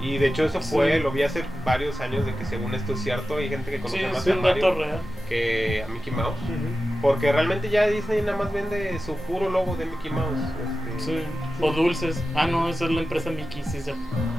Y de hecho eso fue, Sí. lo vi hace varios años de que según esto es cierto, hay gente que Sí, conoce más a Mario real. que a Mickey Mouse. Porque realmente ya Disney nada más vende su puro logo de Mickey Mouse. este, Sí. O dulces. Ah, no, esa es la empresa Mickey, sí, esa,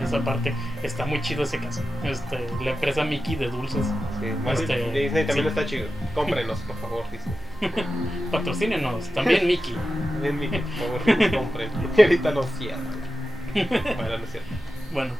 esa parte. Está muy chido ese caso. Este, la empresa Mickey de dulces. sí, bueno, Este, Disney también está chido. Cómprenos, por favor, Disney. Patrocínenos, también Mickey. También Mickey, por favor, compren. Ahorita cierran. Bueno, no es cierto. Bueno,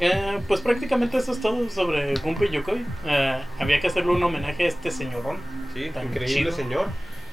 eh, pues prácticamente eso es todo sobre Gunpei Yokoi. Eh, había que hacerle un homenaje a este señorón. Sí, Tan increíble chido. señor.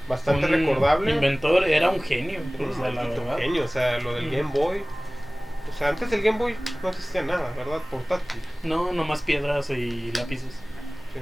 Bastante Un recordable. Inventor, era un genio. Un la verdad. genio, o sea, lo del Mm. Game Boy. O sea, antes del Game Boy no existía nada, ¿verdad? Portátil. No, nomás piedras y lápices. Sí.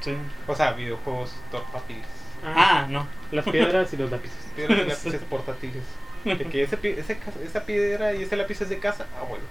Sí. O sea, videojuegos portátiles. Ah, no. Las piedras y los lápices. Piedras y lápices portátiles. De que ese, pi- ese esa piedra y ese lápiz es de casa, ah, bueno.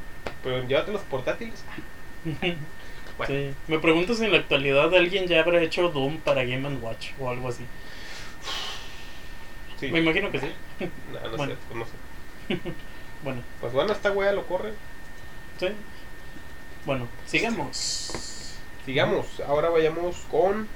Pero llévate los portátiles. Bueno. Sí. Me pregunto si en la actualidad alguien ya habrá hecho Doom para Game Watch o algo así. Sí. Me imagino que sí. No, no Bueno. sé, pues no sé. Bueno, Pues bueno, esta wea lo corre. sí. Bueno, sigamos. Sigamos, ahora vayamos con.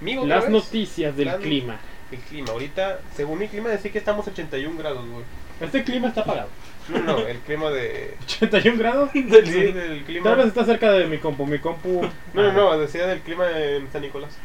Migo, Las vez. noticias del Las- clima. El clima, ahorita, según mi clima, decía que estamos a 81 grados, güey. Este clima está apagado. No, no, el clima de. 81 grados. Sí, del clima. Tal vez está cerca de mi compu. Mi compu. No, no, no, decía del clima en San Nicolás.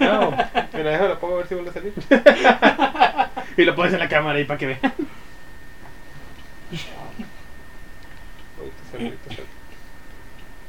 No. Mira, déjame pongo a ver si vuelve a salir. Y lo pones en la cámara ahí para que vean.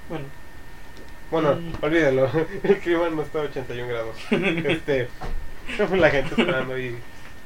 Bueno, Bueno, Mm. olvídalo. El clima no está a 81 grados. Este. La gente esperando y.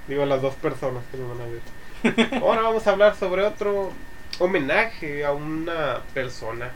Digo, las dos personas que nos van a ver. Ahora vamos a hablar sobre otro homenaje a una persona.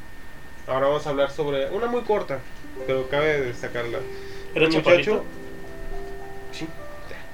Ahora vamos a hablar sobre una muy corta, pero cabe destacarla. ¿era Un chaparrito? Sí.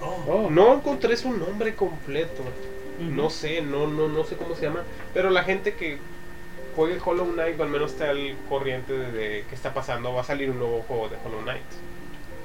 Oh. Oh. No encontré su nombre completo. No sé, no, no, no sé cómo se llama. Pero la gente que juegue Hollow Knight, o al menos está al corriente de, de qué está pasando. Va a salir un nuevo juego de Hollow Knight.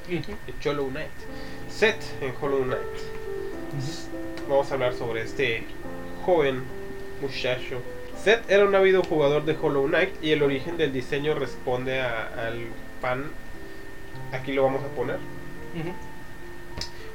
De Knight. Set en Hollow Knight. Vamos a hablar sobre este joven muchacho. Seth era un ávido jugador de Hollow Knight y el origen del diseño responde a- al fan. Aquí lo vamos a poner.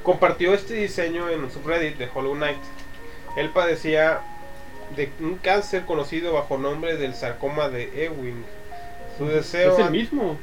Compartió este diseño en un subreddit de Hollow Knight. Él padecía de un cáncer conocido bajo nombre del sarcoma de Ewing. Su deseo. Es el mismo.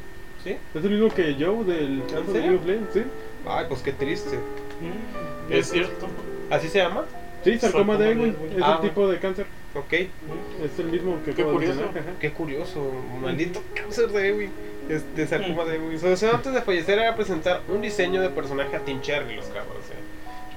¿Sí? Es el mismo que yo del ¿En serio? Sí. Ay, pues qué triste. Mm, Es cierto. ¿Así se llama? Sí, sarcoma de de Ewing. Es Ah. el tipo de cáncer. Ok. Es el mismo que Qué de curioso. Qué curioso. Maldito cáncer de Ewing. Es de sarcoma de Ewing. Su deseo antes de fallecer era presentar un diseño de personaje a Team Cherry, los cabros. eh,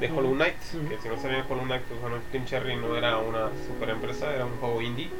De Hollow Knight. Que si no sabían Hollow Knight, pues bueno, Team Cherry no era una super empresa, era un juego indie.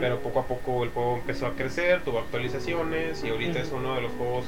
Pero poco a poco el juego empezó a crecer, tuvo actualizaciones y ahorita es uno de los juegos,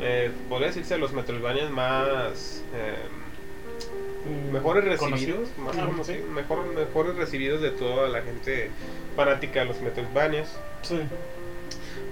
eh, podría decirse, de los Metroidvania más eh, Mm, mejores recibidos, más conocidos, sí. mejor, mejores recibidos de toda la gente fanática de los Metroidvanias. Sí.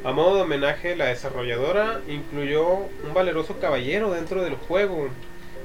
A modo de homenaje, la desarrolladora incluyó un valeroso caballero dentro del juego,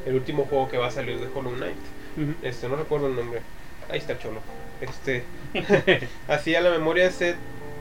el último juego que va a salir de Hollow Knight. Este, no recuerdo el nombre. Ahí está el cholo. Este, así a la memoria de Seth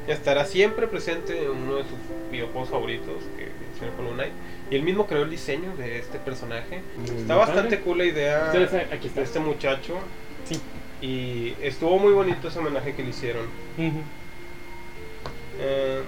estará siempre presente en uno de sus videojuegos favoritos, que es el Hollow Knight. Y él mismo creó el diseño de este personaje. Está padre. bastante cool la idea de este muchacho. Sí. Y estuvo muy bonito ese homenaje que le hicieron. Eh,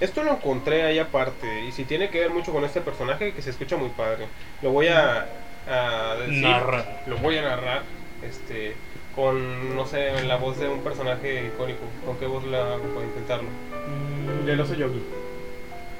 esto lo encontré ahí aparte. Y si tiene que ver mucho con este personaje, que se escucha muy padre. Lo voy a, a decir. Narra. Lo voy a narrar. Este. Con, no sé, la voz de un personaje icónico. ¿Con qué voz la hago para intentarlo? Mm, El oso yogi.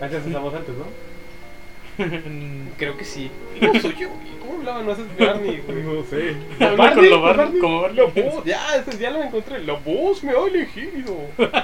Hacías esa voz antes, ¿no? Creo que sí. No soy yo. ¿Y ¿Cómo hablaba? No haces Barney, güey. No sé. Barney, con lo Barney, como Barney. voz, ya, ese ya lo encontré. La voz me ha elegido.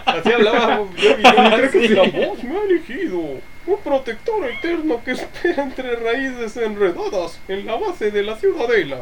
Así hablaba yo, yo creo que Sí. La voz me ha elegido. Un protector eterno que espera entre raíces enredadas en la base de la ciudadela.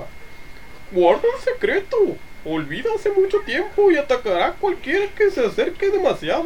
Guarda el secreto. Olvida hace mucho tiempo y atacará a cualquiera que se acerque demasiado.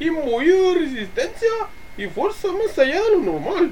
Imbuido de resistencia y fuerza más allá de lo normal.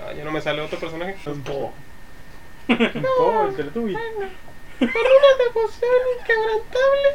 Ah, ya no me sale otro personaje. Po, el Teletubby. Por una devoción inquebrantable,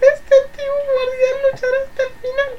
este antiguo guardián luchará hasta el final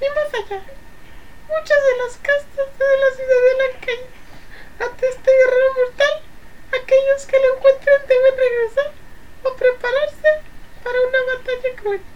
y más allá. Muchas de las castas de la ciudadela han caído. Ante este guerrero mortal, aquellos que lo encuentren deben regresar o prepararse para una batalla cruel.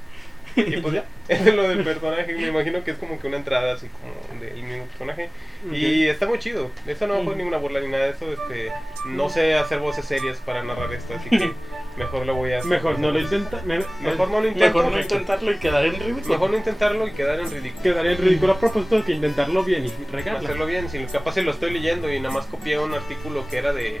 Y pues ya, es lo del personaje. Me imagino que es como que una entrada así como del mismo personaje. Y está muy chido. Eso no fue Ujú. ninguna burla ni nada de eso. Este, no sé hacer voces serias para narrar esto, así que mejor lo voy a hacer. Mejor no lo intenta. me- Mejor no lo intento. Mejor no intentarlo y quedar en ridículo. Mejor no intentarlo y quedar en ridículo. Quedaría en ridículo a propósito que intentarlo bien y regarla. Hacerlo bien, si capaz si lo estoy leyendo y nada más copié un artículo que era de.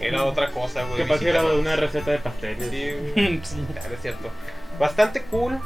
Era otra cosa, güey. Que era visita- una receta de pasteles. Sí. Sí. Claro, es cierto. Bastante cool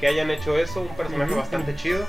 que hayan hecho eso, un personaje bastante chido.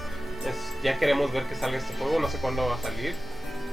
Es- ya queremos ver que salga este juego, no sé cuándo va a salir.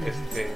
Este,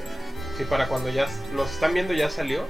si para cuando ya nos están viendo ya salió,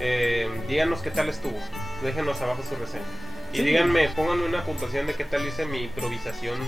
eh, díganos qué tal estuvo. Déjenos abajo su reseña. Y Sí. díganme, pónganme una puntuación de qué tal hice mi improvisación.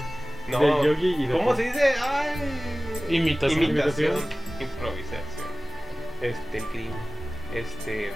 No, De Yogi y de ¿cómo se dice? Ay. Imitación. Imitación. Improvisación. Este, el crimen. Este.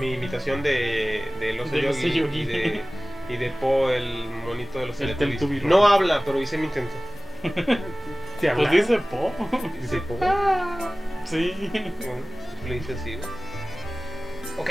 Mi imitación de, de los oso Yogi, Yogi. y de y de Po, el monito de los El Teletubbies. No habla, pero hice mi intento. Pues dice Po. Dice Po. Sí. Bueno, le hice así. Ok,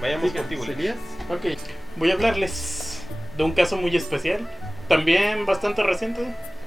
vayamos Siga, contigo. ¿seguías? Ok. Voy a hablarles de un caso muy especial. También bastante reciente.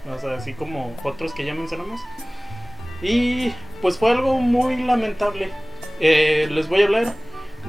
O sea, así como otros que ya mencionamos. Y pues fue algo muy lamentable. Eh, les voy a hablar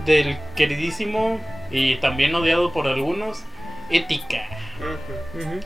del queridísimo y también odiado por algunos, Ética. Ujú. Ujú.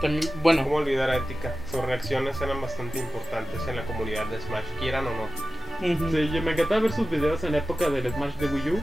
También, bueno, ¿Cómo olvidar a Ética? Sus reacciones eran bastante importantes en la comunidad de Smash, quieran o no. ujú. Sí, yo me encantaba ver sus videos en la época del Smash de Wii U.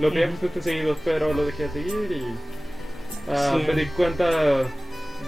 Lo veía bastante seguidos, pero lo dejé de seguir y ah, Sí. me di cuenta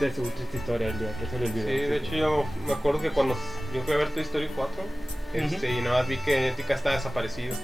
de su triste historia el día que salió el Sí, video. de hecho yo me acuerdo que cuando yo fui a ver Toy Story 4, este, y nada más vi que Ética está desaparecido.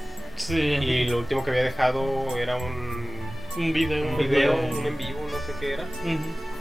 Sí, Y lo último que había dejado era un, un video. un video, de- un en vivo, no sé qué era.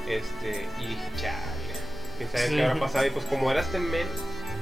Este, y dije, chale, quién sabe Sí. qué habrá pasado. Y pues como era este men,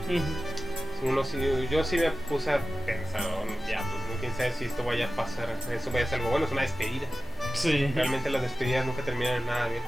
ujú. uno sí, yo sí me puse a pensar, oh, diablos, ¿no? quién sabe si esto vaya a pasar, eso vaya a ser algo bueno, es una despedida. Sí. Realmente las despedidas nunca terminan en nada bien.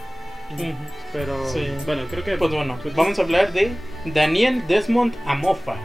Pero Sí. bueno, creo que Pues bueno, Pues- vamos a hablar de Daniel Desmond Amofa.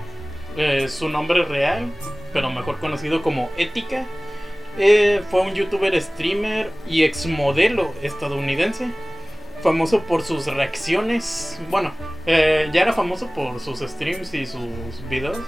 Eh, su nombre real, pero mejor conocido como Ética. Eh, fue un youtuber, streamer y exmodelo estadounidense. Famoso por sus reacciones. Bueno, eh, ya era famoso por sus streams y sus videos.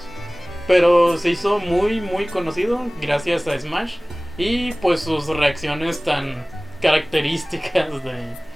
Pero se hizo muy, muy conocido gracias a Smash. Y pues sus reacciones tan características de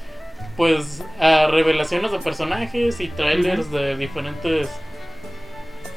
pues a revelaciones de personajes y trailers de diferentes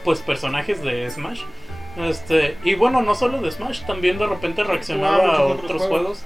pues personajes de Smash. Este, y bueno, no solo de Smash, también de repente reaccionaba a otros otros juegos.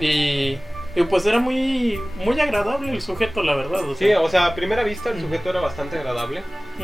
Y, y pues era muy muy agradable el sujeto, la verdad. o Sí, o sea, a primera vista el sujeto era bastante agradable,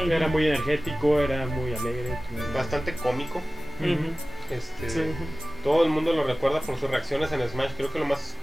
era muy energético, era muy alegre. bastante cómico. Este, Sí. Todo el mundo lo recuerda por sus reacciones en Smash. Creo que lo más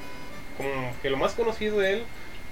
como que lo más conocido de él,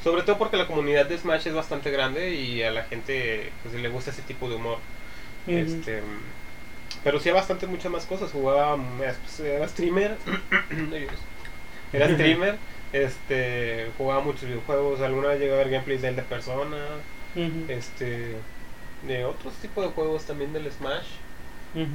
sobre todo porque la comunidad de Smash es bastante grande y a la gente pues, le gusta ese tipo de humor. Este, pero sí, bastante muchas más cosas. Jugaba, pues, era streamer, era streamer, este, jugaba muchos videojuegos. Alguna vez llegué a ver gameplays de él de Persona, este, de otros tipos de juegos también del Smash,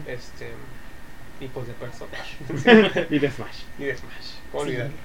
este, y pues de Persona y de Smash. y de Smash. ¿Cómo olvidarlo?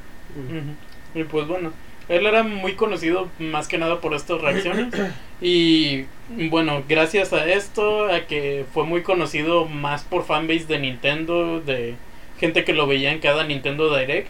Y pues bueno, él era muy conocido más que nada por estas reacciones. y bueno, gracias a esto, a que fue muy conocido más por fanbase de Nintendo, de gente que lo veía en cada Nintendo Direct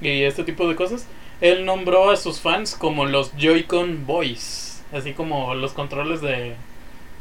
y este tipo de cosas, él nombró a sus fans como los Joy-Con Boys, así como los controles de,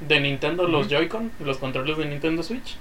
de Nintendo, los. Joy-Con, los controles de Nintendo Switch.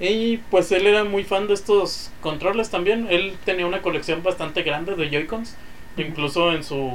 Y pues él era muy fan de estos controles también. Él tenía una colección bastante grande de Joy-Cons. Incluso en su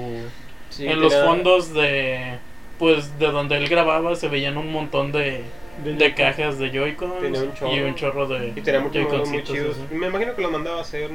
Sí, en los fondos de pues de donde él grababa se veían un montón de, de cajas de Joy-Cons chorro. y un chorro de Y tenía muchos muy Joy-Concitos, chidos. así. Me imagino que los mandaba a hacer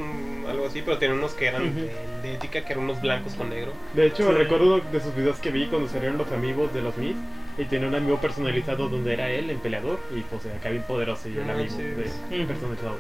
algo así, pero tenía unos que eran de, de ética, que eran unos blancos con negro. De hecho, Sí. recuerdo uno de sus videos que vi cuando salieron los amigos de los Mis y tenía un amigo personalizado donde era él, el peleador, y pues acá bien poderoso y el Ah, amigo sí. de personalizado.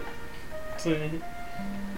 Sí.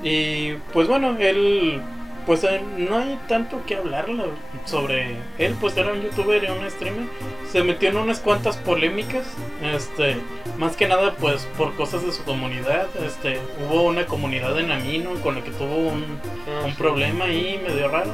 Y pues bueno, él pues eh, no hay tanto que hablar la- sobre él, pues era un youtuber y un streamer. Se metió en unas cuantas polémicas, este, más que nada pues por cosas de su comunidad. Este, hubo una comunidad en Amino con la que tuvo un, Ah, un problema ahí medio raro.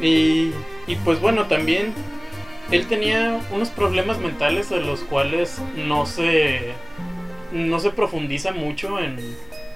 Y, y pues bueno, también él tenía unos problemas mentales de los cuales no se, no se profundiza mucho en,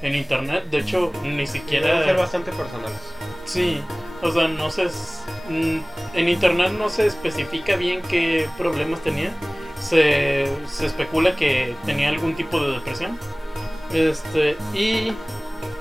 en internet. De hecho, ni Deben siquiera... ser bastante personales. Sí, o sea, no se... mm, En internet no se especifica bien qué problemas tenía. Se, se especula que tenía algún tipo de depresión. Este, y,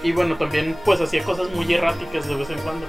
y bueno, también pues hacía cosas muy erráticas de vez en cuando.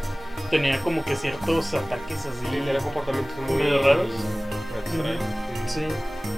Tenía como que ciertos ataques así. Sí, comportamientos muy raros. extraños, sí. Sí.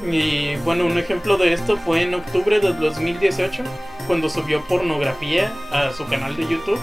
Y bueno, un ejemplo de esto fue en octubre de 2018, cuando subió pornografía a su canal de YouTube.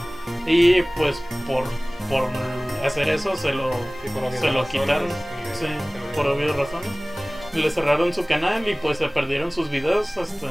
Y pues por, por hacer eso se lo, se lo quitaron. Sí, por obvias razones. Le cerraron su canal y pues se perdieron sus videos hasta...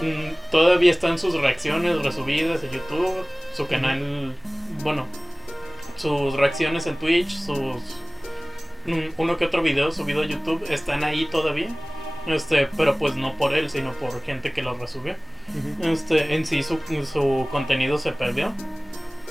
mm, Todavía están sus reacciones resubidas en YouTube, su canal, bueno, sus reacciones en Twitch, sus uno que otro video subido a YouTube están ahí todavía. Este, pero pues no por él, sino por gente que lo resubió. Este, en sí su, su contenido se perdió.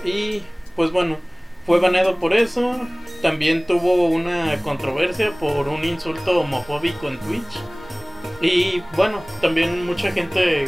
Y pues bueno, fue baneado por eso. También tuvo una controversia por un insulto homofóbico en Twitch. Y bueno, también mucha gente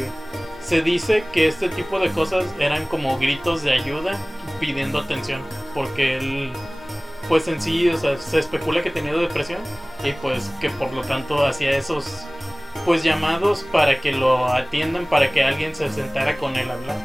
se dice que este tipo de cosas eran como gritos de ayuda pidiendo atención. Porque él, pues en sí, o sea, se especula que tenía depresión. Y pues que por lo tanto hacía esos pues llamados para que lo atiendan, para que alguien se sentara con él a hablar.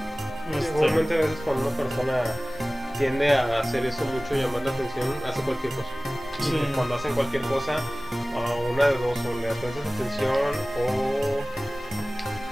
Este, Igualmente a veces cuando una persona tiende a hacer eso mucho, llamar la atención, hace cualquier cosa. Sí. Cuando hacen cualquier cosa, a una de dos, o le prestas atención o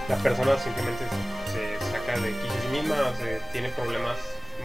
la persona simplemente se saca de sí misma, o se tiene problemas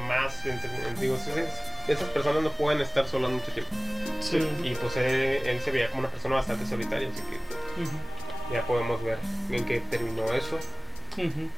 más, entre- digo, sí, sí, esas personas no pueden estar solas mucho tiempo. sí. Y pues él, él se veía como una persona bastante solitaria, así que ya podemos ver en qué terminó eso.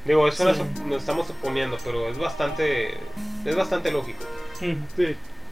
Digo, eso Sí. estamos suponiendo, pero es bastante, es bastante lógico. Sí,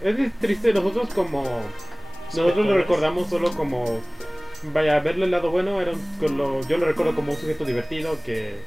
es triste. Nosotros como... Nosotros lo recordamos solo como... Vaya, verle el lado bueno, era un- con lo- yo lo recuerdo como un sujeto divertido que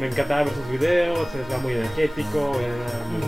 me encantaba ver sus videos, era muy energético, era muy...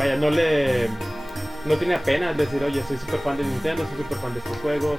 Vaya, no le... No tenía pena de decir, oye, soy súper fan de Nintendo, soy súper fan de estos juegos.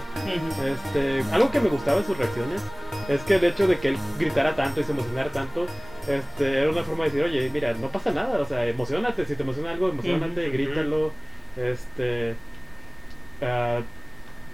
Este, algo que me gustaba de sus reacciones es que el hecho de que él gritara tanto y se emocionara tanto, este, era una forma de decir, oye, mira, no pasa nada, o sea, emocionate, si te emociona algo, emocionate, Ujú. grítalo, este, ah,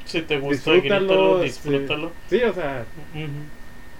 Si te gusta, Disfrútalo, grítalo, este, disfrútalo. sí, o sea.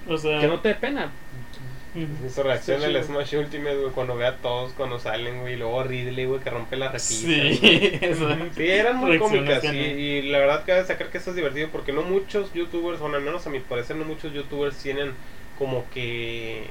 O sea, que no te dé pena. Su reacción del. Smash Ultimate, güey, cuando ve a todos cuando salen, güey, y luego Ridley, güey, que rompe la repisa. sí, Sí, eran muy cómicas y, la verdad cabe destacar que esto es divertido porque no muchos youtubers, bueno al menos a mi parecer no muchos youtubers tienen como que,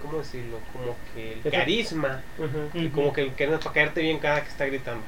¿cómo decirlo? Como que el carisma y como que el que para caerte bien cada que está gritando.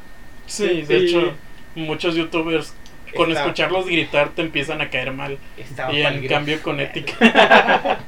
Sí, de Sí. hecho, muchos youtubers con Está- escucharlos gritar te empiezan a caer mal. Estaba Y en cambio con ética.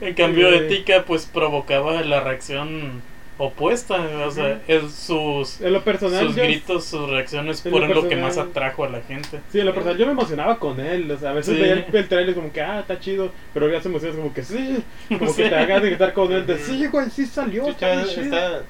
en cambio ética pues provocaba la reacción opuesta. O sea, es sus, En lo personal, sus yo, gritos, sus reacciones lo fueron lo que más atrajo a la gente. sí, en lo personal yo me emocionaba con él, o sea, a veces Sí. veía el, el trailer como que, ah, está chido, pero ya se emocionas como que sí, como Sí. que te hagas de gritar con él, de sí, güey, sí salió, Sí, está está- bien chido". está-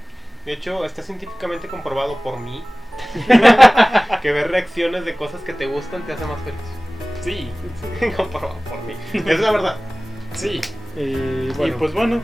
de hecho, está científicamente comprobado por mí que ver reacciones de cosas que te gustan te hace más feliz. Sí, comprobado por mí. Es la verdad. sí. Y bueno, Y pues bueno,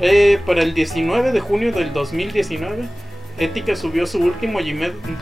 eh, para el 19 de junio del 2019, Ética subió su último,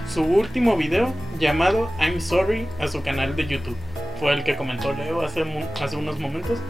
su último video llamado I'm Sorry a su canal de YouTube. Fue el que comentó Leo hace, hace unos momentos.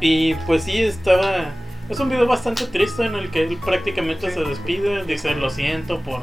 Y pues sí, estaba... Es un video bastante triste en el que él prácticamente Sí. se despide, dice lo siento por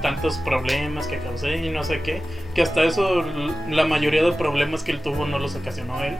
tantos problemas que causé y no sé qué. Que hasta eso la mayoría de problemas que él tuvo no los ocasionó él.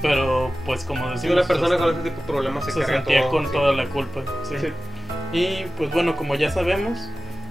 Pero pues como decimos... una persona con ese tipo de problemas se, se carga sentía todo. con sí. toda la culpa. sí. Sí. Y pues bueno, como ya sabemos,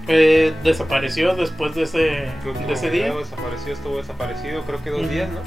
eh, desapareció después de ese, de ese día. Desapareció, estuvo desaparecido, creo que dos Ujú. días, ¿no?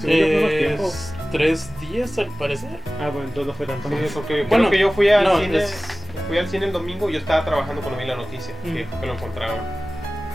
Según yo fue más tiempo. Es tres días al parecer. Ah, bueno, entonces no fue tanto Sí, más. porque Bueno, creo que yo fui al no, cine, es- fui al cine el domingo y yo estaba trabajando cuando vi la noticia, que, Ujú. que lo encontraron.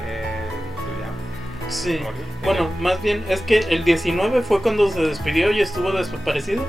Eh, ya, Sí. Bueno, más bien es que el 19 fue cuando se despidió y estuvo desaparecido.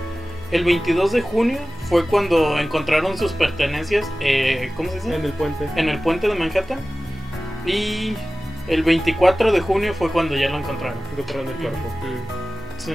El 22 de junio fue cuando encontraron sus pertenencias, eh, ¿cómo se dice? En el puente. En el puente de Manhattan. Y el 24 de junio fue cuando ya lo encontraron. Encontraron el cuerpo. Mm. Sí.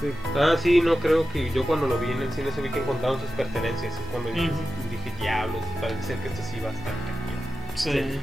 Sí. Ah, sí, no creo que yo cuando lo vi en el cine se vi que encontraron sus pertenencias. Es cuando dije, Ujú. dije, diablos, parece ser que esto sí cañón". Sí.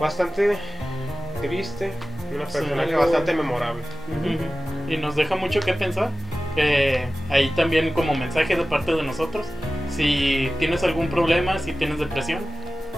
Bastante triste, una Sí, personaje algo- bastante memorable. Y nos deja mucho que pensar. ahí también como mensaje de parte de nosotros. Si tienes algún problema, si tienes depresión,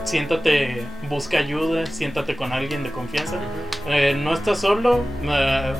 siéntate, busca ayuda, siéntate con alguien de confianza. Eh, no estás solo, eh,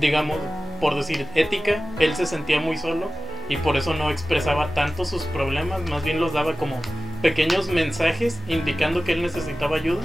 digamos, por decir ética, él se sentía muy solo y por eso no expresaba tanto sus problemas, más bien los daba como pequeños mensajes indicando que él necesitaba ayuda,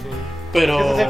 pero Ese es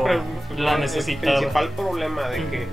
el, la el necesitaba. principal problema de que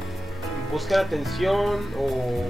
buscan atención o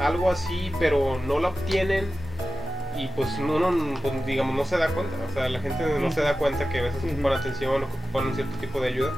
algo así, pero no la obtienen y pues uno, pues, digamos, no se da cuenta. O sea, la gente no se da cuenta que a veces ocupan atención o que ocupan un cierto tipo de ayuda.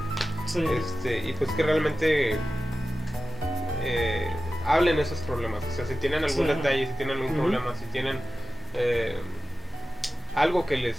Sí. Este, y pues que realmente eh, hablen esos problemas. O sea, si tienen algún Sí. detalle, si tienen algún problema, si tienen eh, algo que les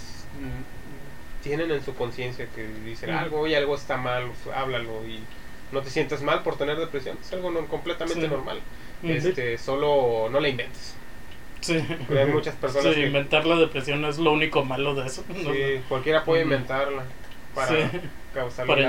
tienen en su conciencia que dicen algo y algo está mal, háblalo y no te sientas mal por tener depresión. Es algo no- completamente Sí. normal. Este, solo no la inventes. Sí. Porque hay muchas personas Sí, que inventar la depresión es lo único malo de eso. ¿no? sí, cualquiera puede inventarla para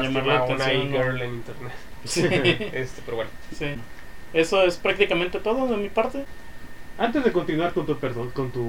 llamar la a una e-girl en internet. Sí. Este, pero bueno. Sí. Eso es prácticamente todo de mi parte. Antes de continuar con tu, perso- con tu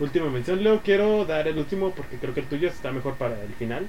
última mención, Leo, quiero dar el último porque creo que el tuyo está mejor para el final.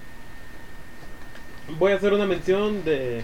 Voy a hacer una mención de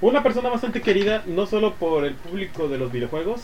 una persona bastante querida, no solo por el público de los videojuegos,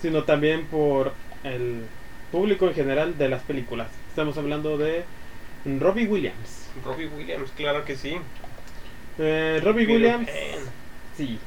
sino también por el público en general de las películas. Estamos hablando de Robbie Williams. Robbie Williams, claro que sí. Eh, Robbie Peter Williams, Pan. sí.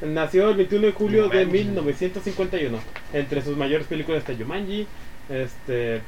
Nació el 21 de julio de Jumanji. 1951. Entre sus mayores películas está Jumanji, este. Eh,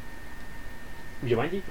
Jumanji.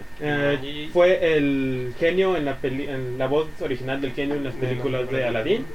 fue el genio en la peli- en la voz original del genio en las De la películas película de de Aladdin.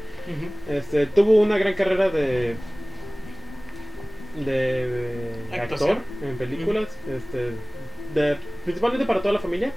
Este tuvo una gran carrera de de actor en películas, este de principalmente para toda la familia.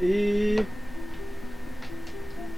Y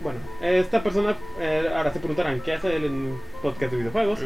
bueno, esta persona, eh, ahora se preguntarán, ¿qué hace él en un podcast de videojuegos?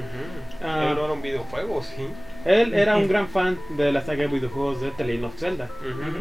Ah. Él no era un videojuego, sí. Él era un gran fan de la saga de videojuegos de The Legend of Zelda.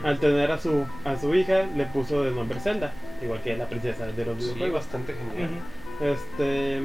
Al tener a su, a su hija, le puso de nombre Zelda, igual que la princesa de los Sí, videojuegos. bastante genial. Este,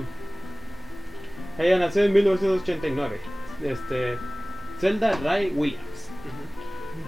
ella nació en 1989. Este, Zelda Ray Williams.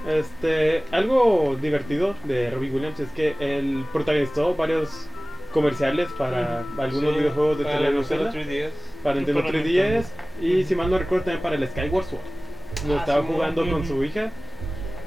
Este, algo divertido de Robbie Williams es que él protagonizó varios comerciales para algunos Sí, videojuegos de para The la Legend of Nintendo Zelda, 3DS. para Nintendo para 3DS y si mal no recuerdo también para el Skyward Sword. Lo Ah, estaba jugando con su hija.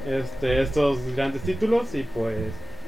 Este, estos grandes títulos y pues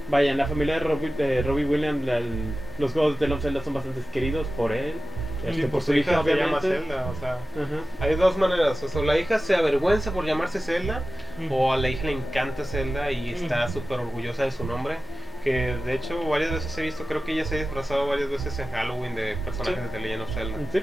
vaya, en la familia de Robbie, de Robbie Williams la- el- los juegos de Zelda son bastante queridos por él, este, Sí, por su hija se llama. Zelda, o sea, hay dos maneras, o sea, la hija se avergüenza por llamarse Zelda o a la hija le encanta Zelda y está súper orgullosa de su nombre. Que de hecho varias veces he visto, creo que ella se ha disfrazado varias veces en Halloween de personajes de The Legend of Zelda. Sí.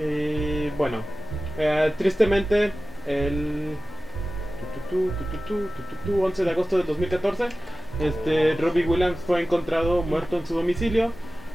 Y bueno, eh, tristemente el 11 de agosto de 2014, este, oh. Robbie Williams fue encontrado muerto en su domicilio,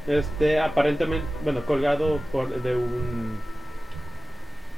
este, aparentemente, bueno, colgado por, de un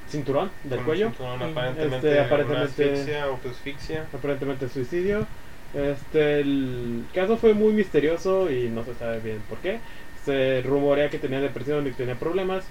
cinturón del cuello. Cinturón, aparentemente, este, aparentemente, asfixia, autosfixia. aparentemente suicidio. Este, el caso fue muy misterioso y no se sabe bien por qué. Se rumorea que tenía depresión y que tenía problemas.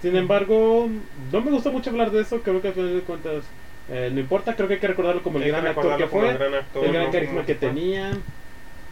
Sin embargo, no me gustó mucho hablar de eso. Creo que al final de cuentas eh, no importa. Creo que hay que recordarlo como el gran actor que fue, el gran actor, el gran ¿no? carisma que tenía.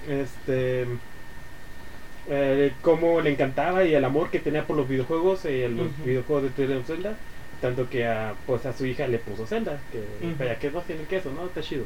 Este, eh, cómo le encantaba y el amor que tenía por los videojuegos y los Ujú. videojuegos de of Zelda. Tanto que a, pues a su hija le puso Zelda. Que vaya, que no tiene queso, ¿no? Está chido.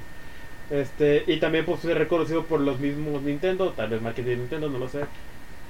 Este, y también pues fue reconocido por los mismos Nintendo, tal vez marketing de Nintendo, no lo sé.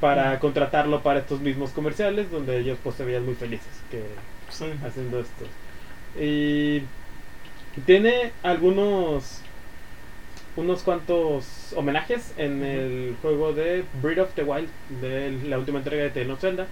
para contratarlo para estos mismos comerciales donde ellos pues se veían muy felices que Sí. haciendo esto. Y tiene algunos unos cuantos homenajes en el juego de Breath of the Wild de la última entrega de The Legend of Zelda.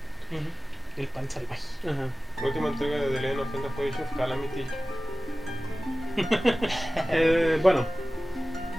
El pan salvaje. Ajá. La última entrega de The Legend of Zelda fue Age of Calamity. Eh, bueno,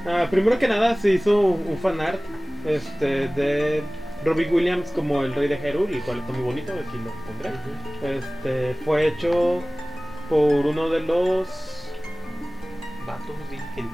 ah, primero que nada se hizo un fanart este, de Robbie Williams como el rey de Hyrule, el cual está muy bonito, aquí lo pondré. Este, fue hecho por uno de los Vatos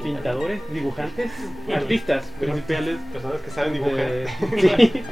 pintadores, dibujantes, artistas principales Personas que saben dibujar. de- sí,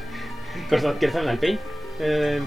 personas que saben al paint. Eh,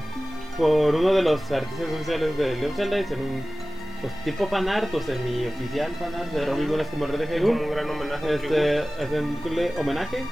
por uno de los artistas oficiales de Leo Zelda hicieron un pues, tipo fanart o semi-oficial fanart de Robbie Williams como el rey de como un gran homenaje. Este, haciéndole homenaje.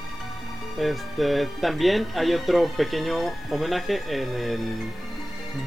Este, también hay otro pequeño homenaje en el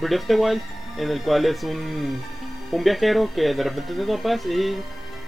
Breath of the Wild, en el cual es un, un viajero que de repente te topas y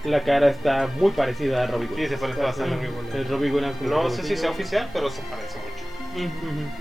la cara está muy parecida a Robbie Sí, Williams. se parece bastante a Robbie Williams. Robbie No sé si sea oficial, pero se parece mucho.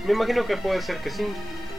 Me imagino que puede ser que sí.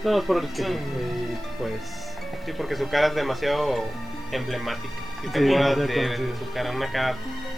No, es por el que Sí. y, pues Sí, porque su cara es demasiado emblemática. Si te Sí, acuerdas de su cara, una cara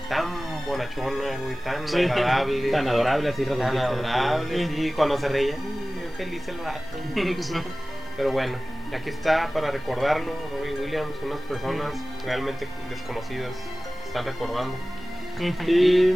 tan bonachona, güey, tan Sí. agradable. tan adorable así tan adorable, sí, cuando se reía, "Ay, bien feliz el vato. Pero bueno, aquí está para recordarlo, Robbie Williams, unas personas realmente desconocidas están recordando. Y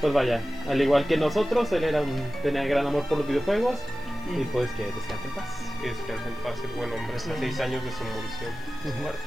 pues vaya, al igual que nosotros, él era un, tenía gran amor por los videojuegos y pues que descanse en paz. Que descanse en paz el buen hombre, hasta Sí. seis años de su morición. Ujú. muerte.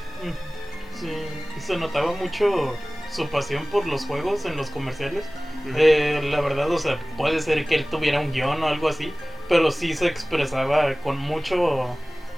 Sí, y se notaba mucho su pasión por los juegos en los comerciales. Ujú. Eh, la verdad, o sea, puede ser que él tuviera un guion o algo así, pero sí se expresaba con mucho,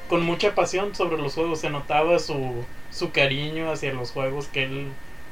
con mucha pasión sobre los juegos. Se notaba su, su cariño hacia los juegos que él,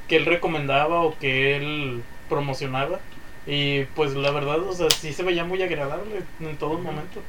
que él recomendaba o que él promocionaba. Y pues la verdad, o sea, sí se veía muy agradable en todo momento.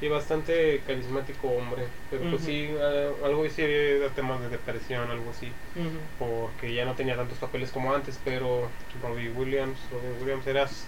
Y bastante carismático hombre. Pero pues sí, algo sí temas de depresión, algo así. Porque ya no tenía tantos papeles como antes, pero Robbie Williams, Robbie Williams eras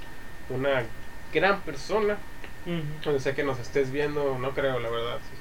una gran persona. Donde sea que nos estés viendo, no creo la verdad. sí.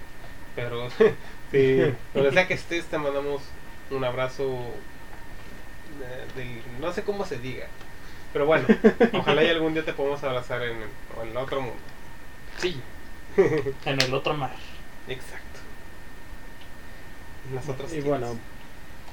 Pero sí, donde sea que estés te mandamos un abrazo eh, del, no sé cómo se diga. Pero bueno, ojalá y algún día te podamos abrazar en el, o en el otro mundo. Sí, en el otro mar. Exacto. En las otras Y tiendas. bueno,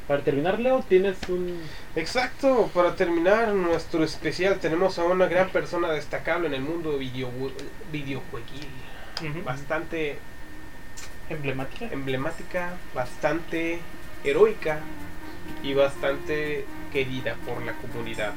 para terminar, Leo, tienes un. Exacto, para terminar nuestro especial tenemos a una gran persona destacable en el mundo video, videojueguil. Bastante Emblemática. emblemática, bastante heroica y bastante querida por la comunidad.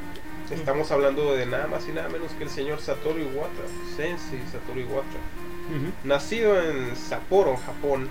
Estamos hablando de nada más y nada menos que el señor Satoru Iwata, Sensei Satoru Iwata. Nacido en Sapporo, Japón,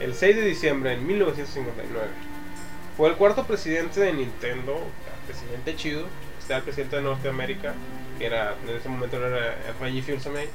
el 6 de diciembre de 1959. Fue el cuarto presidente de Nintendo, presidente chido, está el presidente de Norteamérica, que era en ese momento era Reggie Fils-Aimé,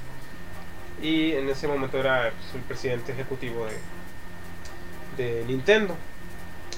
y en ese momento era pues, el presidente ejecutivo de, de Nintendo,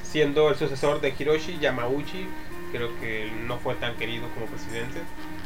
siendo el sucesor de Hiroshi Yamauchi, creo que no fue tan querido como presidente.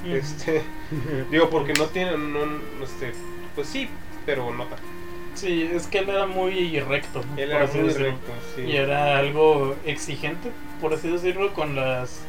Ujú. Este, digo, porque no tiene, no, este, pues sí, pero no tan. Sí, es que él era muy recto. Él era muy decirlo. recto, sí. Y era algo exigente, por así decirlo, con las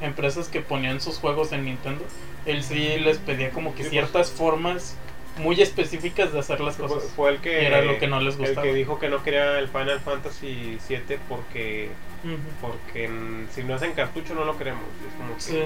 empresas que ponían sus juegos en Nintendo. Él sí les pedía como que Sí, pues. ciertas formas muy específicas de hacer las cosas. fue el que Era lo que no les el gustaba. que dijo que no quería el Final Fantasy 7 porque porque si no es en cartucho no lo queremos. Es como que Sí,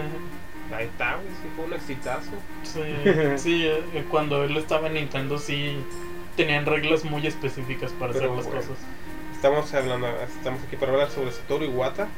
ahí está, güey, sí fue un exitazo. sí, sí, eh, cuando él estaba en Nintendo sí tenían reglas muy específicas para Pero hacer las bueno. cosas. Estamos hablando, estamos aquí para hablar sobre Satoru Iwata.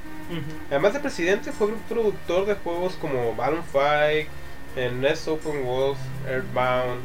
Además de presidente, fue productor de juegos como Balloon Fight, en NES Open World, Earthbound,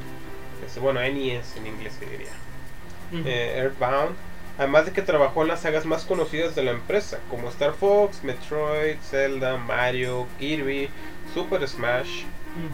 bueno, NES en inglés se diría. Eh, Earthbound, además de que trabajó en las sagas más conocidas de la empresa, como Star Fox, Metroid, Zelda, Mario, Kirby, Super Smash.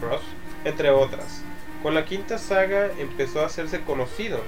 Bros., entre otras. Con la quinta saga empezó a hacerse conocido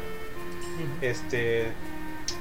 este,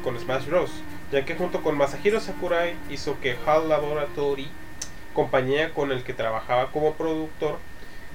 con Smash Bros., ya que junto con Masahiro Sakurai hizo que HAL Laboratory, compañía con el que trabajaba como productor,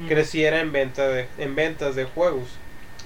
creciera en, venta de, en ventas de juegos.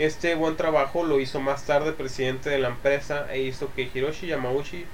Este buen trabajo lo hizo más tarde el presidente de la empresa e hizo que Hiroshi Yamauchi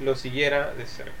lo siguiera de cerca.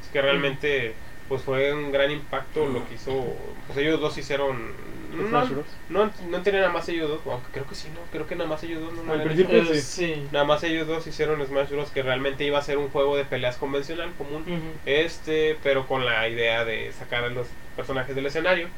Es que realmente pues fue un gran impacto lo que hizo, pues ellos dos hicieron no, Smash Bros. no, no tienen nada más ellos dos, aunque creo que sí, no, creo que nada más ellos dos no, no Al principio sí. sí. Nada más ellos dos hicieron Smash Bros. que realmente iba a ser un juego de peleas convencional común. Este, pero con la idea de sacar a los personajes del escenario.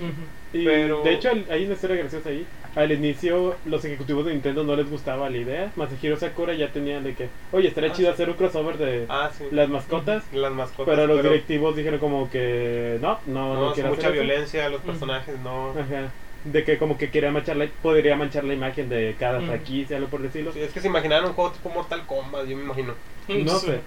ujú. Y Pero- de hecho hay una historia graciosa ahí. Al inicio los ejecutivos de Nintendo no les gustaba la idea. Masahiro Sakura ya tenía de que, oye, estaría Ah, chido sí. hacer un crossover de Ah, sí. las mascotas. Las mascotas. Pero los directivos dijeron como que no, no, no, no, quiero mucha hacer eso". violencia, los personajes no. Ajá. De que como que quería manchar la, podría manchar la imagen de cada Mm. franquicia, algo por decirlo. Sí, es que se imaginaron un juego tipo Mortal Kombat, yo me imagino. No Sí. sé.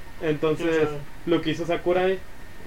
Entonces, lo que hizo Sakurai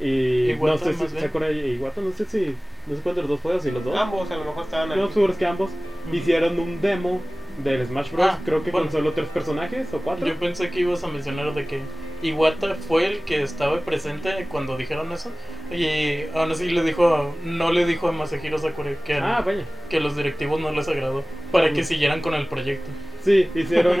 y no sé si bien. Sakurai y Iwata, no sé si no sé cuál de los dos fue si los dos. Ambos a lo mejor estaban ahí. No seguros que ambos hicieron un demo del Smash Bros. Ah, creo que bueno. con solo tres personajes o cuatro. Yo pensé que ibas a mencionar de que Iwata fue el que estaba presente cuando dijeron eso. Y aún así le dijo, no le dijo a Masahiro Sakurai que, Ah, vaya. que los directivos no les agradó para que Mm. siguieran con el proyecto. Sí, hicieron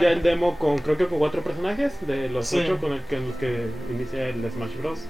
ya el demo con creo que con cuatro personajes de los Sí. ocho con el que, los que inicia el Smash Bros.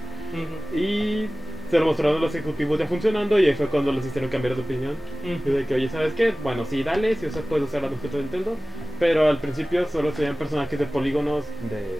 Y se lo mostraron a los ejecutivos ya funcionando y ahí fue cuando los hicieron cambiar de opinión. Y ujú. de que, oye, ¿sabes qué? Bueno, sí, dale, si usas, puedes usar la objeto de Nintendo. Pero al principio solo serían personajes de polígonos de.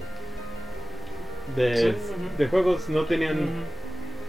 de, Sí, de juegos, no tenían.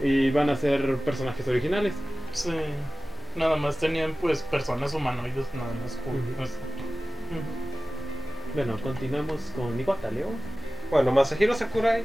Y iban a ser personajes originales. Sí. Nada más tenían pues personas humanoides, nada más. Bueno, continuamos con Iwata, Leo. Bueno, Masahiro Sakurai,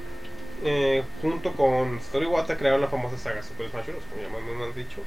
eh, junto con Satoru Iwata, crearon la famosa saga Super Smash Bros. Como ya me- han dicho.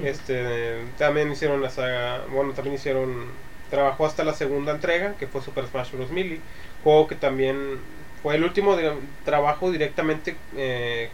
Este, también hicieron la saga, bueno, también hicieron, trabajó hasta la segunda entrega, que fue Super Smash Bros. Melee, juego que también fue el último de- trabajo directamente eh,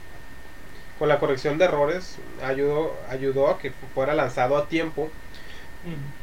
con la corrección de errores, ayudó, ayudó a que fuera lanzado a tiempo.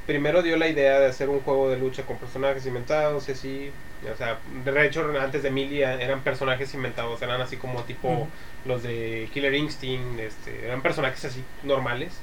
Primero dio la idea de hacer un juego de lucha con personajes inventados y así, o sea, de hecho antes de Melee eran personajes inventados, eran así como tipo los de Killer Instinct, este, eran personajes así normales.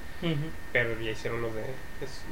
Pero ya hicieron los de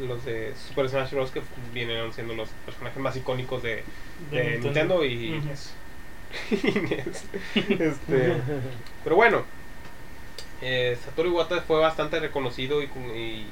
los de Super Smash Bros. que vienen siendo los personajes más icónicos de, de Nintendo. y NES. Este, pero bueno, eh, Satoru Iwata fue bastante reconocido y, y,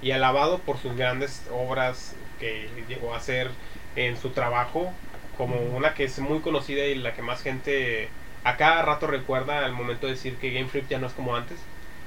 y alabado por sus grandes obras que llegó a hacer en su trabajo, como una que es muy conocida y la que más gente a cada rato recuerda al momento de decir que Game Freak ya no es como antes.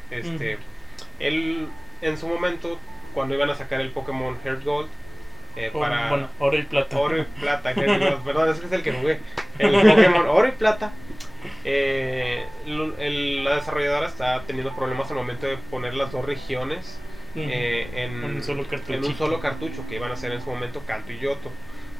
Este, él en su momento, cuando iban a sacar el Pokémon Heart Gold, eh, Oro- para Bueno, oro y plata. Oro y Plata, Gold, perdón, ese es el que jugué, el Pokémon Oro y Plata, eh, el- la desarrolladora está teniendo problemas al momento de poner las dos regiones eh, en, un solo en un solo cartucho, que iban a ser en su momento Canto y Yoto.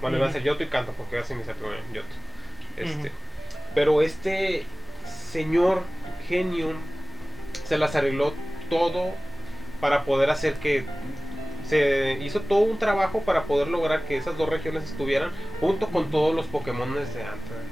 Bueno, iban a ser Yoto y Canto, porque así me salió en Yoto. Este, Ujú. Pero este señor genio se las arregló todo para poder hacer que se hizo todo un trabajo para poder lograr que esas dos regiones estuvieran junto con todos los Pokémon de, ante-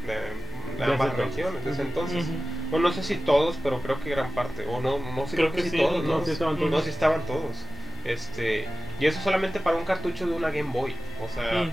de, de ambas entonces. regiones desde entonces. Bueno, no sé si todos, pero creo que gran parte. O no, no sé, Creo que sí, todos. no, sí estaban todos. No, sí estaban todos. Este, y eso solamente para un cartucho de una Game Boy. O sea.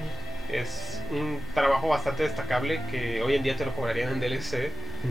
Es un trabajo bastante destacable que hoy en día te lo cobrarían en DLC.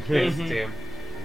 Este,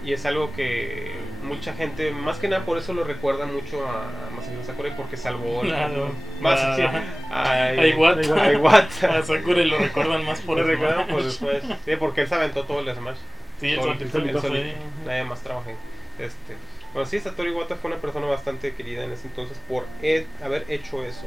y es algo que mucha gente, más que nada por eso lo recuerda mucho a Masahiro Sakurai porque salvó el- Claro. más a, A Iwata. a Iwata. A Sakura y lo recuerdan más por eso. recuerdan por después. Sí, porque él se aventó todo el Smash. Sí, el. Sí. Nadie más trabajé. Este, bueno, sí, Satoru Iwata fue una persona bastante querida en ese entonces por he- haber hecho eso.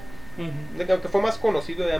Que- Aunque fue más conocido eh,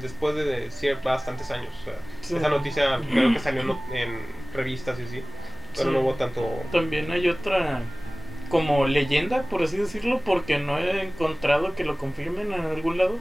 después de, de bastantes años. Sí. Esa noticia creo que salió en, no- en revistas y así. Pero Sí. no hubo tanto. También hay otra como leyenda, por así decirlo, porque no he encontrado que lo confirmen en algún lado,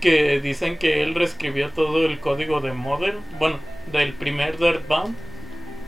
que dicen que él reescribió todo el código de Mother, bueno, del primer Dirtbound,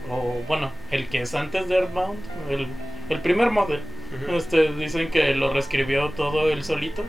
o bueno, el que es antes de Earthbound, el, el primer Ujú. este, dicen que lo reescribió todo él solito,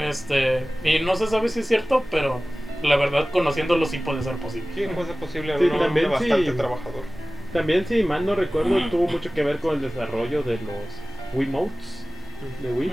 este, y no se sabe si es cierto, pero la verdad conociéndolo sí puede ser posible. Sí, puede ser posible. Sí, un hombre también bastante sí. trabajador. También, si mal no recuerdo, tuvo mucho que ver con el desarrollo de los Wiimotes de Wii.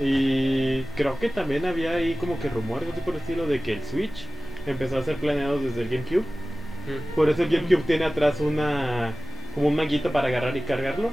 Y creo que también había ahí como que rumores, así por el estilo, de que el Switch empezó a ser planeado desde el GameCube. Mm. Por eso el GameCube tiene atrás una como un manguito para agarrar y cargarlo.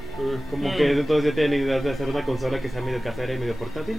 Como que entonces ya tienen idea de hacer una consola que sea medio casera y medio portátil.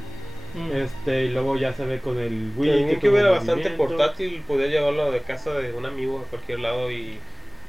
Mm. Este, y luego ya se ve con el Wii. El que GameCube tuvo era bastante portátil, podía llevarlo de casa de un amigo a cualquier lado y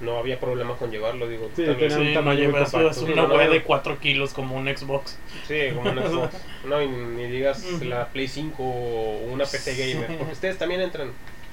no había problema con llevarlo, digo. Sí, también- tenía Sí, un no tamaño compacto. una Sí, no, web de 4 kilos como un Xbox. Sí, como un Xbox. No, y ni digas la Play 5 o una PC gamer, porque ustedes también entran.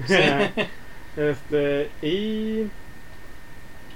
este, y.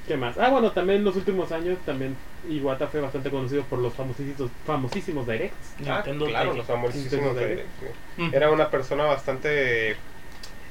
¿Qué más? Ah, bueno, también en los últimos años también Iwata fue bastante conocido por los famosísimos, famosísimos directs. Ah, Nintendo claro, Direct. los famosísimos Nintendo Direct, sí. Ujú. Era una persona bastante...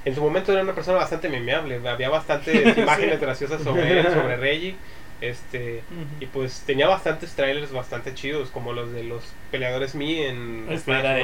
En su momento era una persona bastante memeable, había bastantes imágenes graciosas sobre él, sobre Reggie. Este, y pues tenía bastantes trailers bastante chidos, como los de los peleadores Mi en Este Smash era.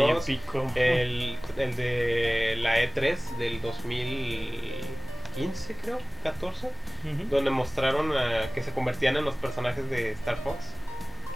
El, el de la E3 del 2015, creo, 14, Ujú. donde mostraron ah, que se convertían en los personajes de Star Fox.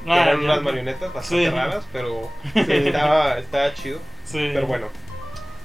Que Ah, eran unas marionetas bastante Sí. raras, pero estaba, estaba chido. Sí. Pero bueno,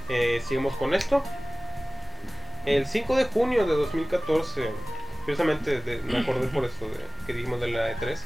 eh, seguimos con esto. El 5 de junio de 2014, precisamente de- me acordé por esto de, que dijimos de la E3,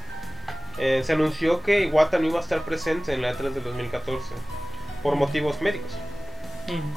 eh, se anunció que Iwata no iba a estar presente en la E3 de 2014 por motivos médicos.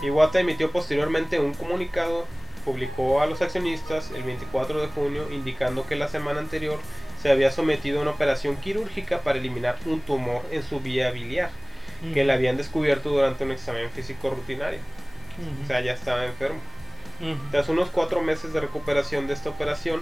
Iwata emitió posteriormente un comunicado, publicó a los accionistas el 24 de junio indicando que la semana anterior se había sometido a una operación quirúrgica para eliminar un tumor en su vía biliar que le habían descubierto durante un examen físico rutinario. O sea, ya estaba enfermo. Tras unos cuatro meses de recuperación de esta operación,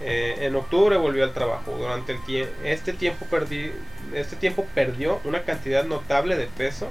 eh, en octubre volvió al trabajo. Durante el tie- este, tiempo perdí, este tiempo perdió una cantidad notable de peso,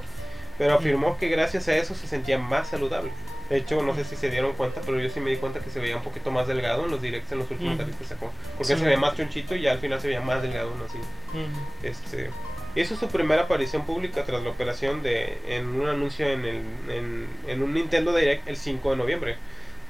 pero afirmó que gracias a eso se sentía más saludable. De hecho, no sé si se dieron cuenta, pero yo sí me di cuenta que se veía un poquito más delgado en los directs, en los últimos directs que sacó. Porque Sí. se veía más chonchito y ya al final se veía más delgado aún así. Este, hizo su primera aparición pública tras la operación de en un anuncio en, el, en, en un Nintendo Direct el 5 de noviembre,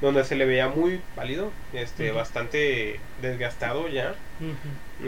donde se le veía muy pálido, este, bastante desgastado ya.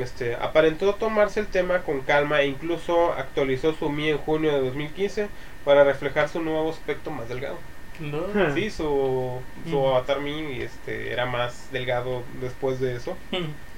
Este, aparentó tomarse el tema con calma e incluso actualizó su Mi en junio de 2015 para reflejar su nuevo aspecto más delgado. No. Sí, su, su avatar Mi este, era más delgado después de eso.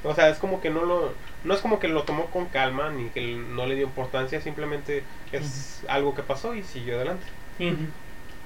O sea, es como que no lo no es como que lo tomó con calma ni que no le dio importancia, simplemente es algo que pasó y siguió adelante.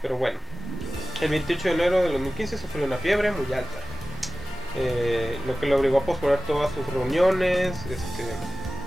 Pero bueno, el 28 de enero de 2015 sufrió una fiebre muy alta, eh, lo que le obligó a posponer todas sus reuniones. Este,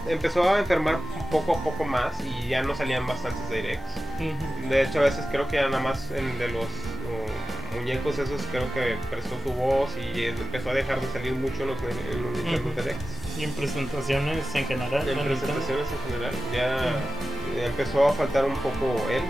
empezó a enfermar poco a poco más y ya no salían bastantes directs. Ujú. De hecho, a veces creo que ya nada más el de los uh, muñecos esos creo que prestó su voz y empezó a dejar de salir mucho en los, en los Nintendo Ujú. Directs. Y en presentaciones en general. En presentaciones en general ya empezó a faltar un poco él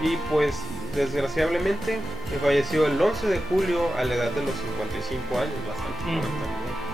y pues desgraciadamente falleció el 11 de julio a la edad de los 55 años, bastante.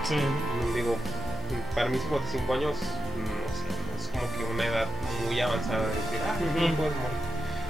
Sí. Digo, para mí 55 años, no sé, es como que una edad muy avanzada de decir, ah, Ujú. puedes morir.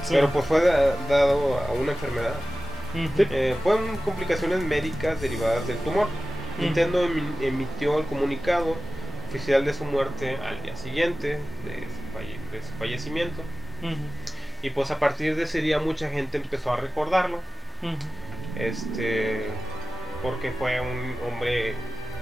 sí. Pero pues fue da- dado a una enfermedad. Eh, fueron complicaciones médicas derivadas del tumor. Nintendo emi- emitió el comunicado oficial de su muerte al día siguiente de su, falle- de su fallecimiento. Y pues a partir de ese día mucha gente empezó a recordarlo. Este porque fue un hombre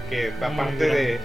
que aparte de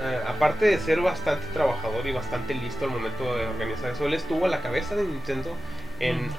eh, aparte de ser bastante trabajador y bastante listo al momento de organizar eso, él estuvo a la cabeza de Nintendo en, Ujú.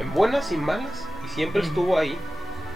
en buenas y malas y siempre estuvo ahí.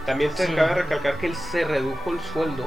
También se Sí. acaba de recalcar que él se redujo el sueldo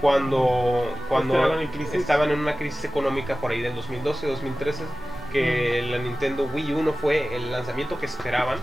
cuando cuando Estaban en crisis. estaban en una crisis económica por ahí del 2012 2013 que la Nintendo Wii U no fue el lanzamiento que esperaban.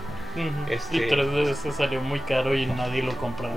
Este- Y tres veces salió muy caro y nadie lo compraba.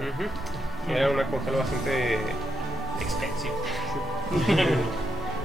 Era una consola bastante expensive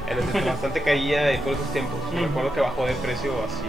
Era este, bastante caía y por esos tiempos Ujú. recuerdo que bajó de precio así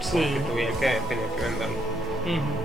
Sí. que tuvieron que tenían que venderlo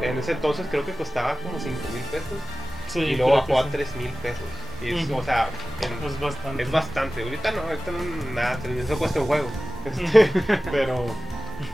en ese entonces creo que costaba como 5 mil pesos Sí, y luego bajó que a sí. 3 mil pesos y es, o sea en- Es bastante. Es bastante. Ahorita no, ahorita no, nada, eso cuesta un juego. Este, pero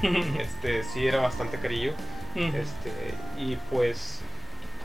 este sí era bastante carillo. Este, y pues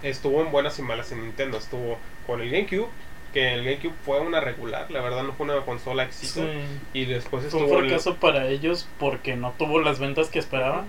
estuvo en buenas y malas en Nintendo. Estuvo con el GameCube, que el GameCube fue una regular, la verdad no fue una consola éxito. Sí. Y después Fue un estuvo el- fracaso para ellos porque no tuvo las ventas que esperaban,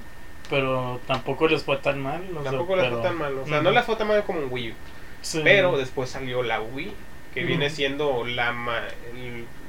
pero tampoco les fue tan mal. sea, Tampoco les pero- fue tan mal, o sea, no les fue tan mal como un Wii U. Sí. Pero después salió la Wii, que viene siendo la, ma-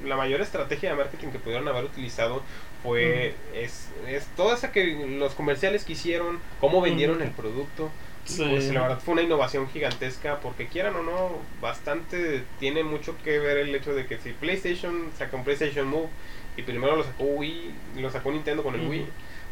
la mayor estrategia de marketing que pudieron haber utilizado. Fue es, es toda esa que los comerciales que hicieron, cómo vendieron el producto. Sí. Pues la verdad fue una innovación gigantesca, porque quieran o no, bastante tiene mucho que ver el hecho de que si PlayStation saca un PlayStation Move y primero lo sacó Wii, lo sacó Nintendo con el. Wii,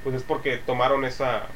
pues es porque tomaron esa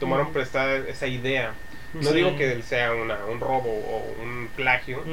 tomaron prestada esa idea. No Sí. digo que sea una, un robo o un plagio,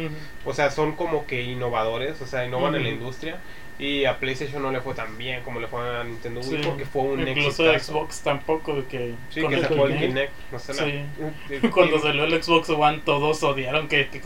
o sea, son como que innovadores, o sea, innovan en la industria. Y a PlayStation no le fue tan bien como le fue a Nintendo Wii Sí. porque fue un Incluso exitazo. Xbox tampoco, que, Sí, con que el sacó el Kinect. No sé, la- Sí. el- Cuando salió el Xbox One todos odiaron que, que,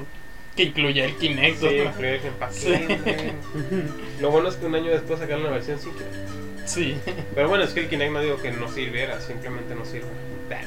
que incluya el Kinect. Sí, ¿no? incluía el empaque. Sí. Lo bueno es que un año después sacaron la versión sin Kinect. Sí. Pero bueno, es que el Kinect no digo que no sirviera, simplemente no sirve.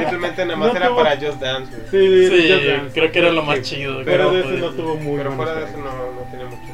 simplemente nada más No era tuvo- para Just Dance. Sí, Sí, Just Dance. creo que era lo más Sí, chido. Pero de podía- no tuvo muy Pero fuera de eso no, no chidos. Mm.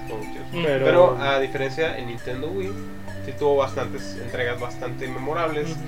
Pero, Pero a diferencia en Nintendo Wii, sí tuvo bastantes entregas bastante memorables. Ujú.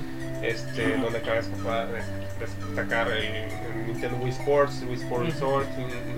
Este, donde cabe escapar- destacar el, el Nintendo Wii Sports, Wii Sport Ujú. Resort,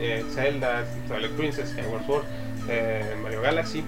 eh, Zelda, Twilight Princess, Skyward Sword, eh, Mario Galaxy.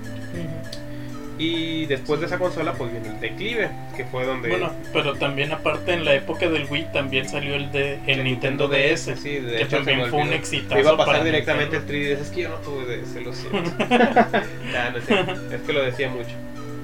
Y después de esa consola, pues viene el declive, que fue donde. Bueno, pero también aparte en la época del Wii también salió el de el, Nintendo DS, sí, de que hecho, también fue un exitazo. Me iba a pasar para directamente el Nintendo. 3DS, es que yo no tuve DS, lo siento. Ya, no sé, es que lo decía mucho.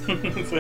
Sí.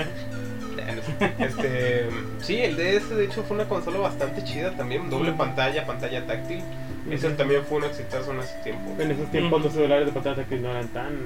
Ya, no sé. Este, sí, el DS de hecho fue una consola bastante chida también, doble pantalla, pantalla táctil. Ese Ujú. también fue un exitazo en ese tiempo. En esos tiempos los celulares de pantalla táctil no eran tan...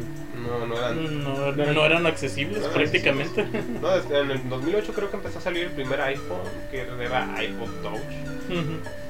No, no eran. No, no eran accesibles no eran prácticamente. accesibles. No, desde- en el 2008 creo que empezó a salir el primer iPhone, que era iPod Touch,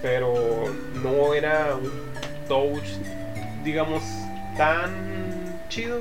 pero no era un Touch, digamos, tan chido.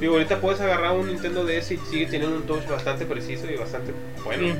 Digo, ahorita puedes agarrar un Nintendo DS y sigue teniendo un touch bastante preciso y bastante bueno.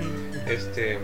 Este,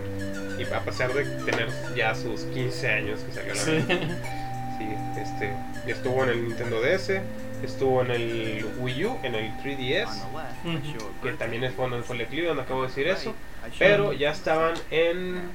y a pesar de tener ya sus 15 años que salió la Sí. Sí, este, estuvo en el Nintendo DS, estuvo en el Wii U, en el 3DS, que también es cuando fue el donde acabo de decir eso, pero ya estaban en,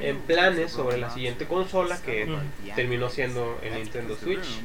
en planes sobre la siguiente consola que terminó siendo el Nintendo Switch.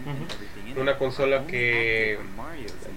Una consola que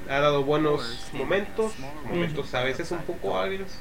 ha dado buenos momentos, momentos a veces un poco áridos,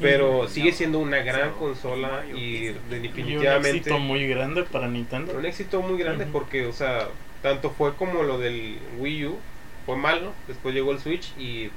pero sigue siendo una gran consola y Y un definitivamente éxito muy grande para Nintendo. un éxito muy grande porque, o sea, tanto fue como lo del Wii U, fue malo, después llegó el Switch y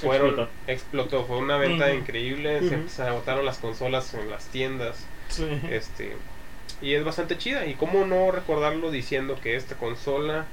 fueron, Explotó. explotó, fue una venta increíble, se, agotaron las consolas en las tiendas, Sí. este, y es bastante chida, y cómo no recordarlo diciendo que esta consola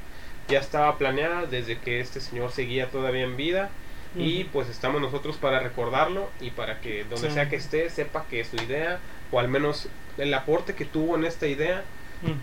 ya estaba planeada desde que este señor seguía todavía en vida, y pues estamos nosotros para recordarlo y para que donde Sí. sea que esté sepa que su idea, o al menos el aporte que tuvo en esta idea,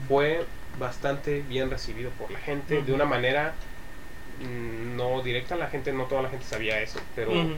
fue bastante bien recibido por la gente de una manera no directa la gente no toda la gente sabía eso pero Ujú.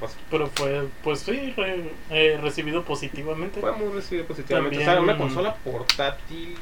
pues, Pero fue, pues sí, re- eh, recibido positivamente. fue muy recibido positivamente También- o sea una consola portátil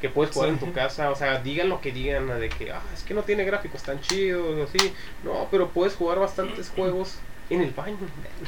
que puedes jugar en Sí. tu casa o sea digan lo que digan de que ah, es que no tiene gráficos tan chidos o así no pero puedes jugar bastantes juegos en el baño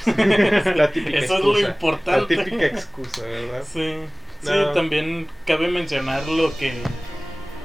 la típica Eso es lo excusa importante. la típica excusa verdad Sí, sí, No. también cabe mencionar lo que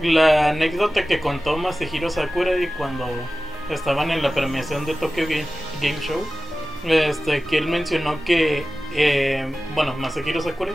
la anécdota que contó Masahiro Sakurai cuando estaban en la premiación de Tokyo Game, Game Show, este, que él mencionó que, eh, bueno, Masahiro Sakurai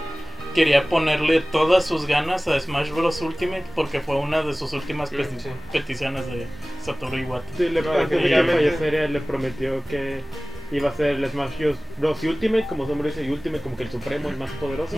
quería ponerle todas sus ganas a Smash Bros. Ultimate porque fue una de sus últimas peti- sí. peticiones de Satoru Iwata. Sí, le, No, antes de que definitivamente. falleciera le prometió que iba a ser el Smash Bros. Ultimate, como su nombre dice, Ultimate como que el supremo, el más poderoso.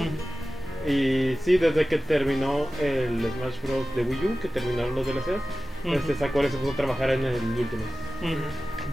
Y sí, desde que terminó el Smash Bros. de Wii U, que terminaron los DLCs, Ujú. este Sakurai se puso a trabajar en el Ujú.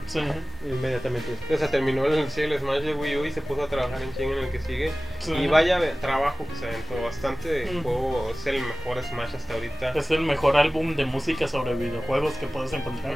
Sí, inmediatamente. o sea terminó el, sí, el Smash de Wii U y se puso a trabajar en King en el que sigue sí. Y vaya trabajo que se aventó bastante. El Ujú. juego es el mejor Smash hasta ahorita. Es el mejor álbum de música sobre videojuegos que puedes encontrar.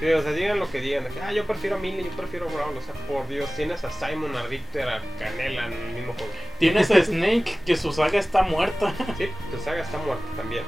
Sí, o sea, digan lo que digan. de que, ah, yo prefiero a Millie, yo prefiero a Brawl. O sea, por Dios, tienes a Simon, a Richter, a Canela en el mismo juego. Tienes a Snake, que su saga está muerta. Sí, tu saga está muerta también.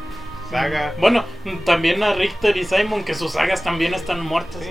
saga. Bueno, también a Richter y Simon, que sus sagas también están muertas. Sí.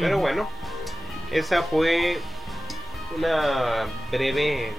Pero Ujú. bueno, esa fue una breve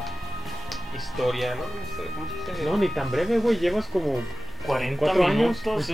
historia, ¿no? Historia, ¿cómo se dice? No, ni tan breve, güey. Llevas como 40 ¿Cuatro años? minutos. sí.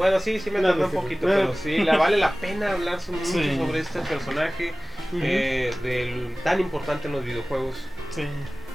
Bueno, sí, sí me no, un poquito, pero sí, la vale la pena hablar mucho Sí. sobre este personaje eh, del, tan importante en los videojuegos. Sí.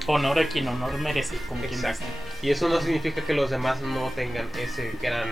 Honor a quien honor merece, como quien Exacto. dice. Y eso no significa que los demás no tengan ese gran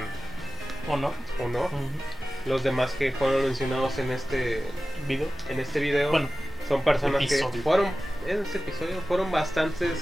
Honor. honor. Ujú. Los demás que fueron mencionados en este Video. en este video Bueno, son personas episodio. que fueron en este episodio fueron bastantes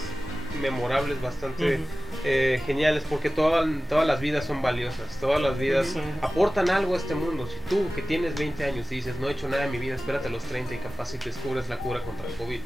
memorables, bastante. Eh, geniales porque todas todas las vidas son valiosas, todas las vidas Sí. aportan algo a este mundo. Si tú que tienes 20 años y dices no he hecho nada en mi vida, espérate a los 30 y capaz si descubres la cura contra el COVID.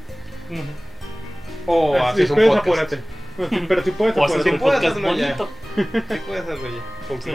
O Ah, haces un puedes podcast. apúrate. Pero si puedes O hacer apúrate. un puedes hacerlo ya. Sí puedes hacerlo ya.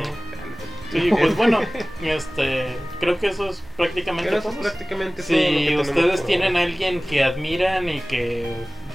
Sí. Pues bueno, este, creo que eso es prácticamente Pero eso es todo. prácticamente todo lo que Si ustedes tienen a alguien que admiran y que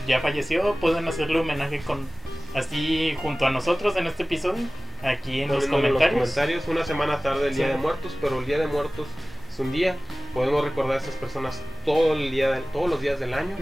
ya falleció, pueden hacerle homenaje con así junto a nosotros en este episodio, aquí en los comentarios. comentarios, Una semana tarde el Día de Muertos, pero el Día de Muertos es un día. Podemos recordar a estas personas todo el día, del- todos los días del año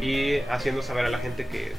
y haciendo saber a la gente que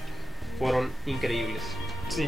fueron increíbles. Sí,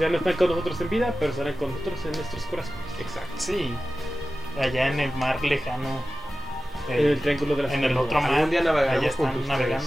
Ya no están con nosotros en vida, pero estarán con nosotros en nuestros corazones. Exacto. sí. Allá en el mar lejano. En eh, el triángulo de la en el otro mar. Algún día navegaremos allá están juntos navegando.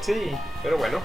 ustedes. Sí. Pero bueno,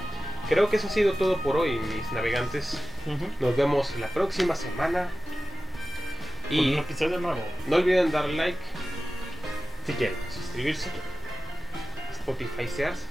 creo que eso ha sido todo por hoy, mis navegantes. Nos vemos la próxima semana. Y episodio nuevo. no olviden dar like, Si quieren. suscribirse, Spotify seas,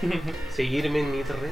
seguirme en mi red.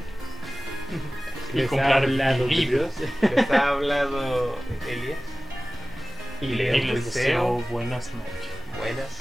Y Les ha comprar hablado libros. Les ha hablado Elias. Y Y les les deseo buenas noches. Buenas.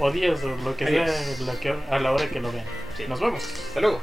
O días, o lo que Adiós. sea, lo que- a la hora que lo vean. Sí. Nos vemos. Hasta luego.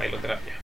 Bailoterapia.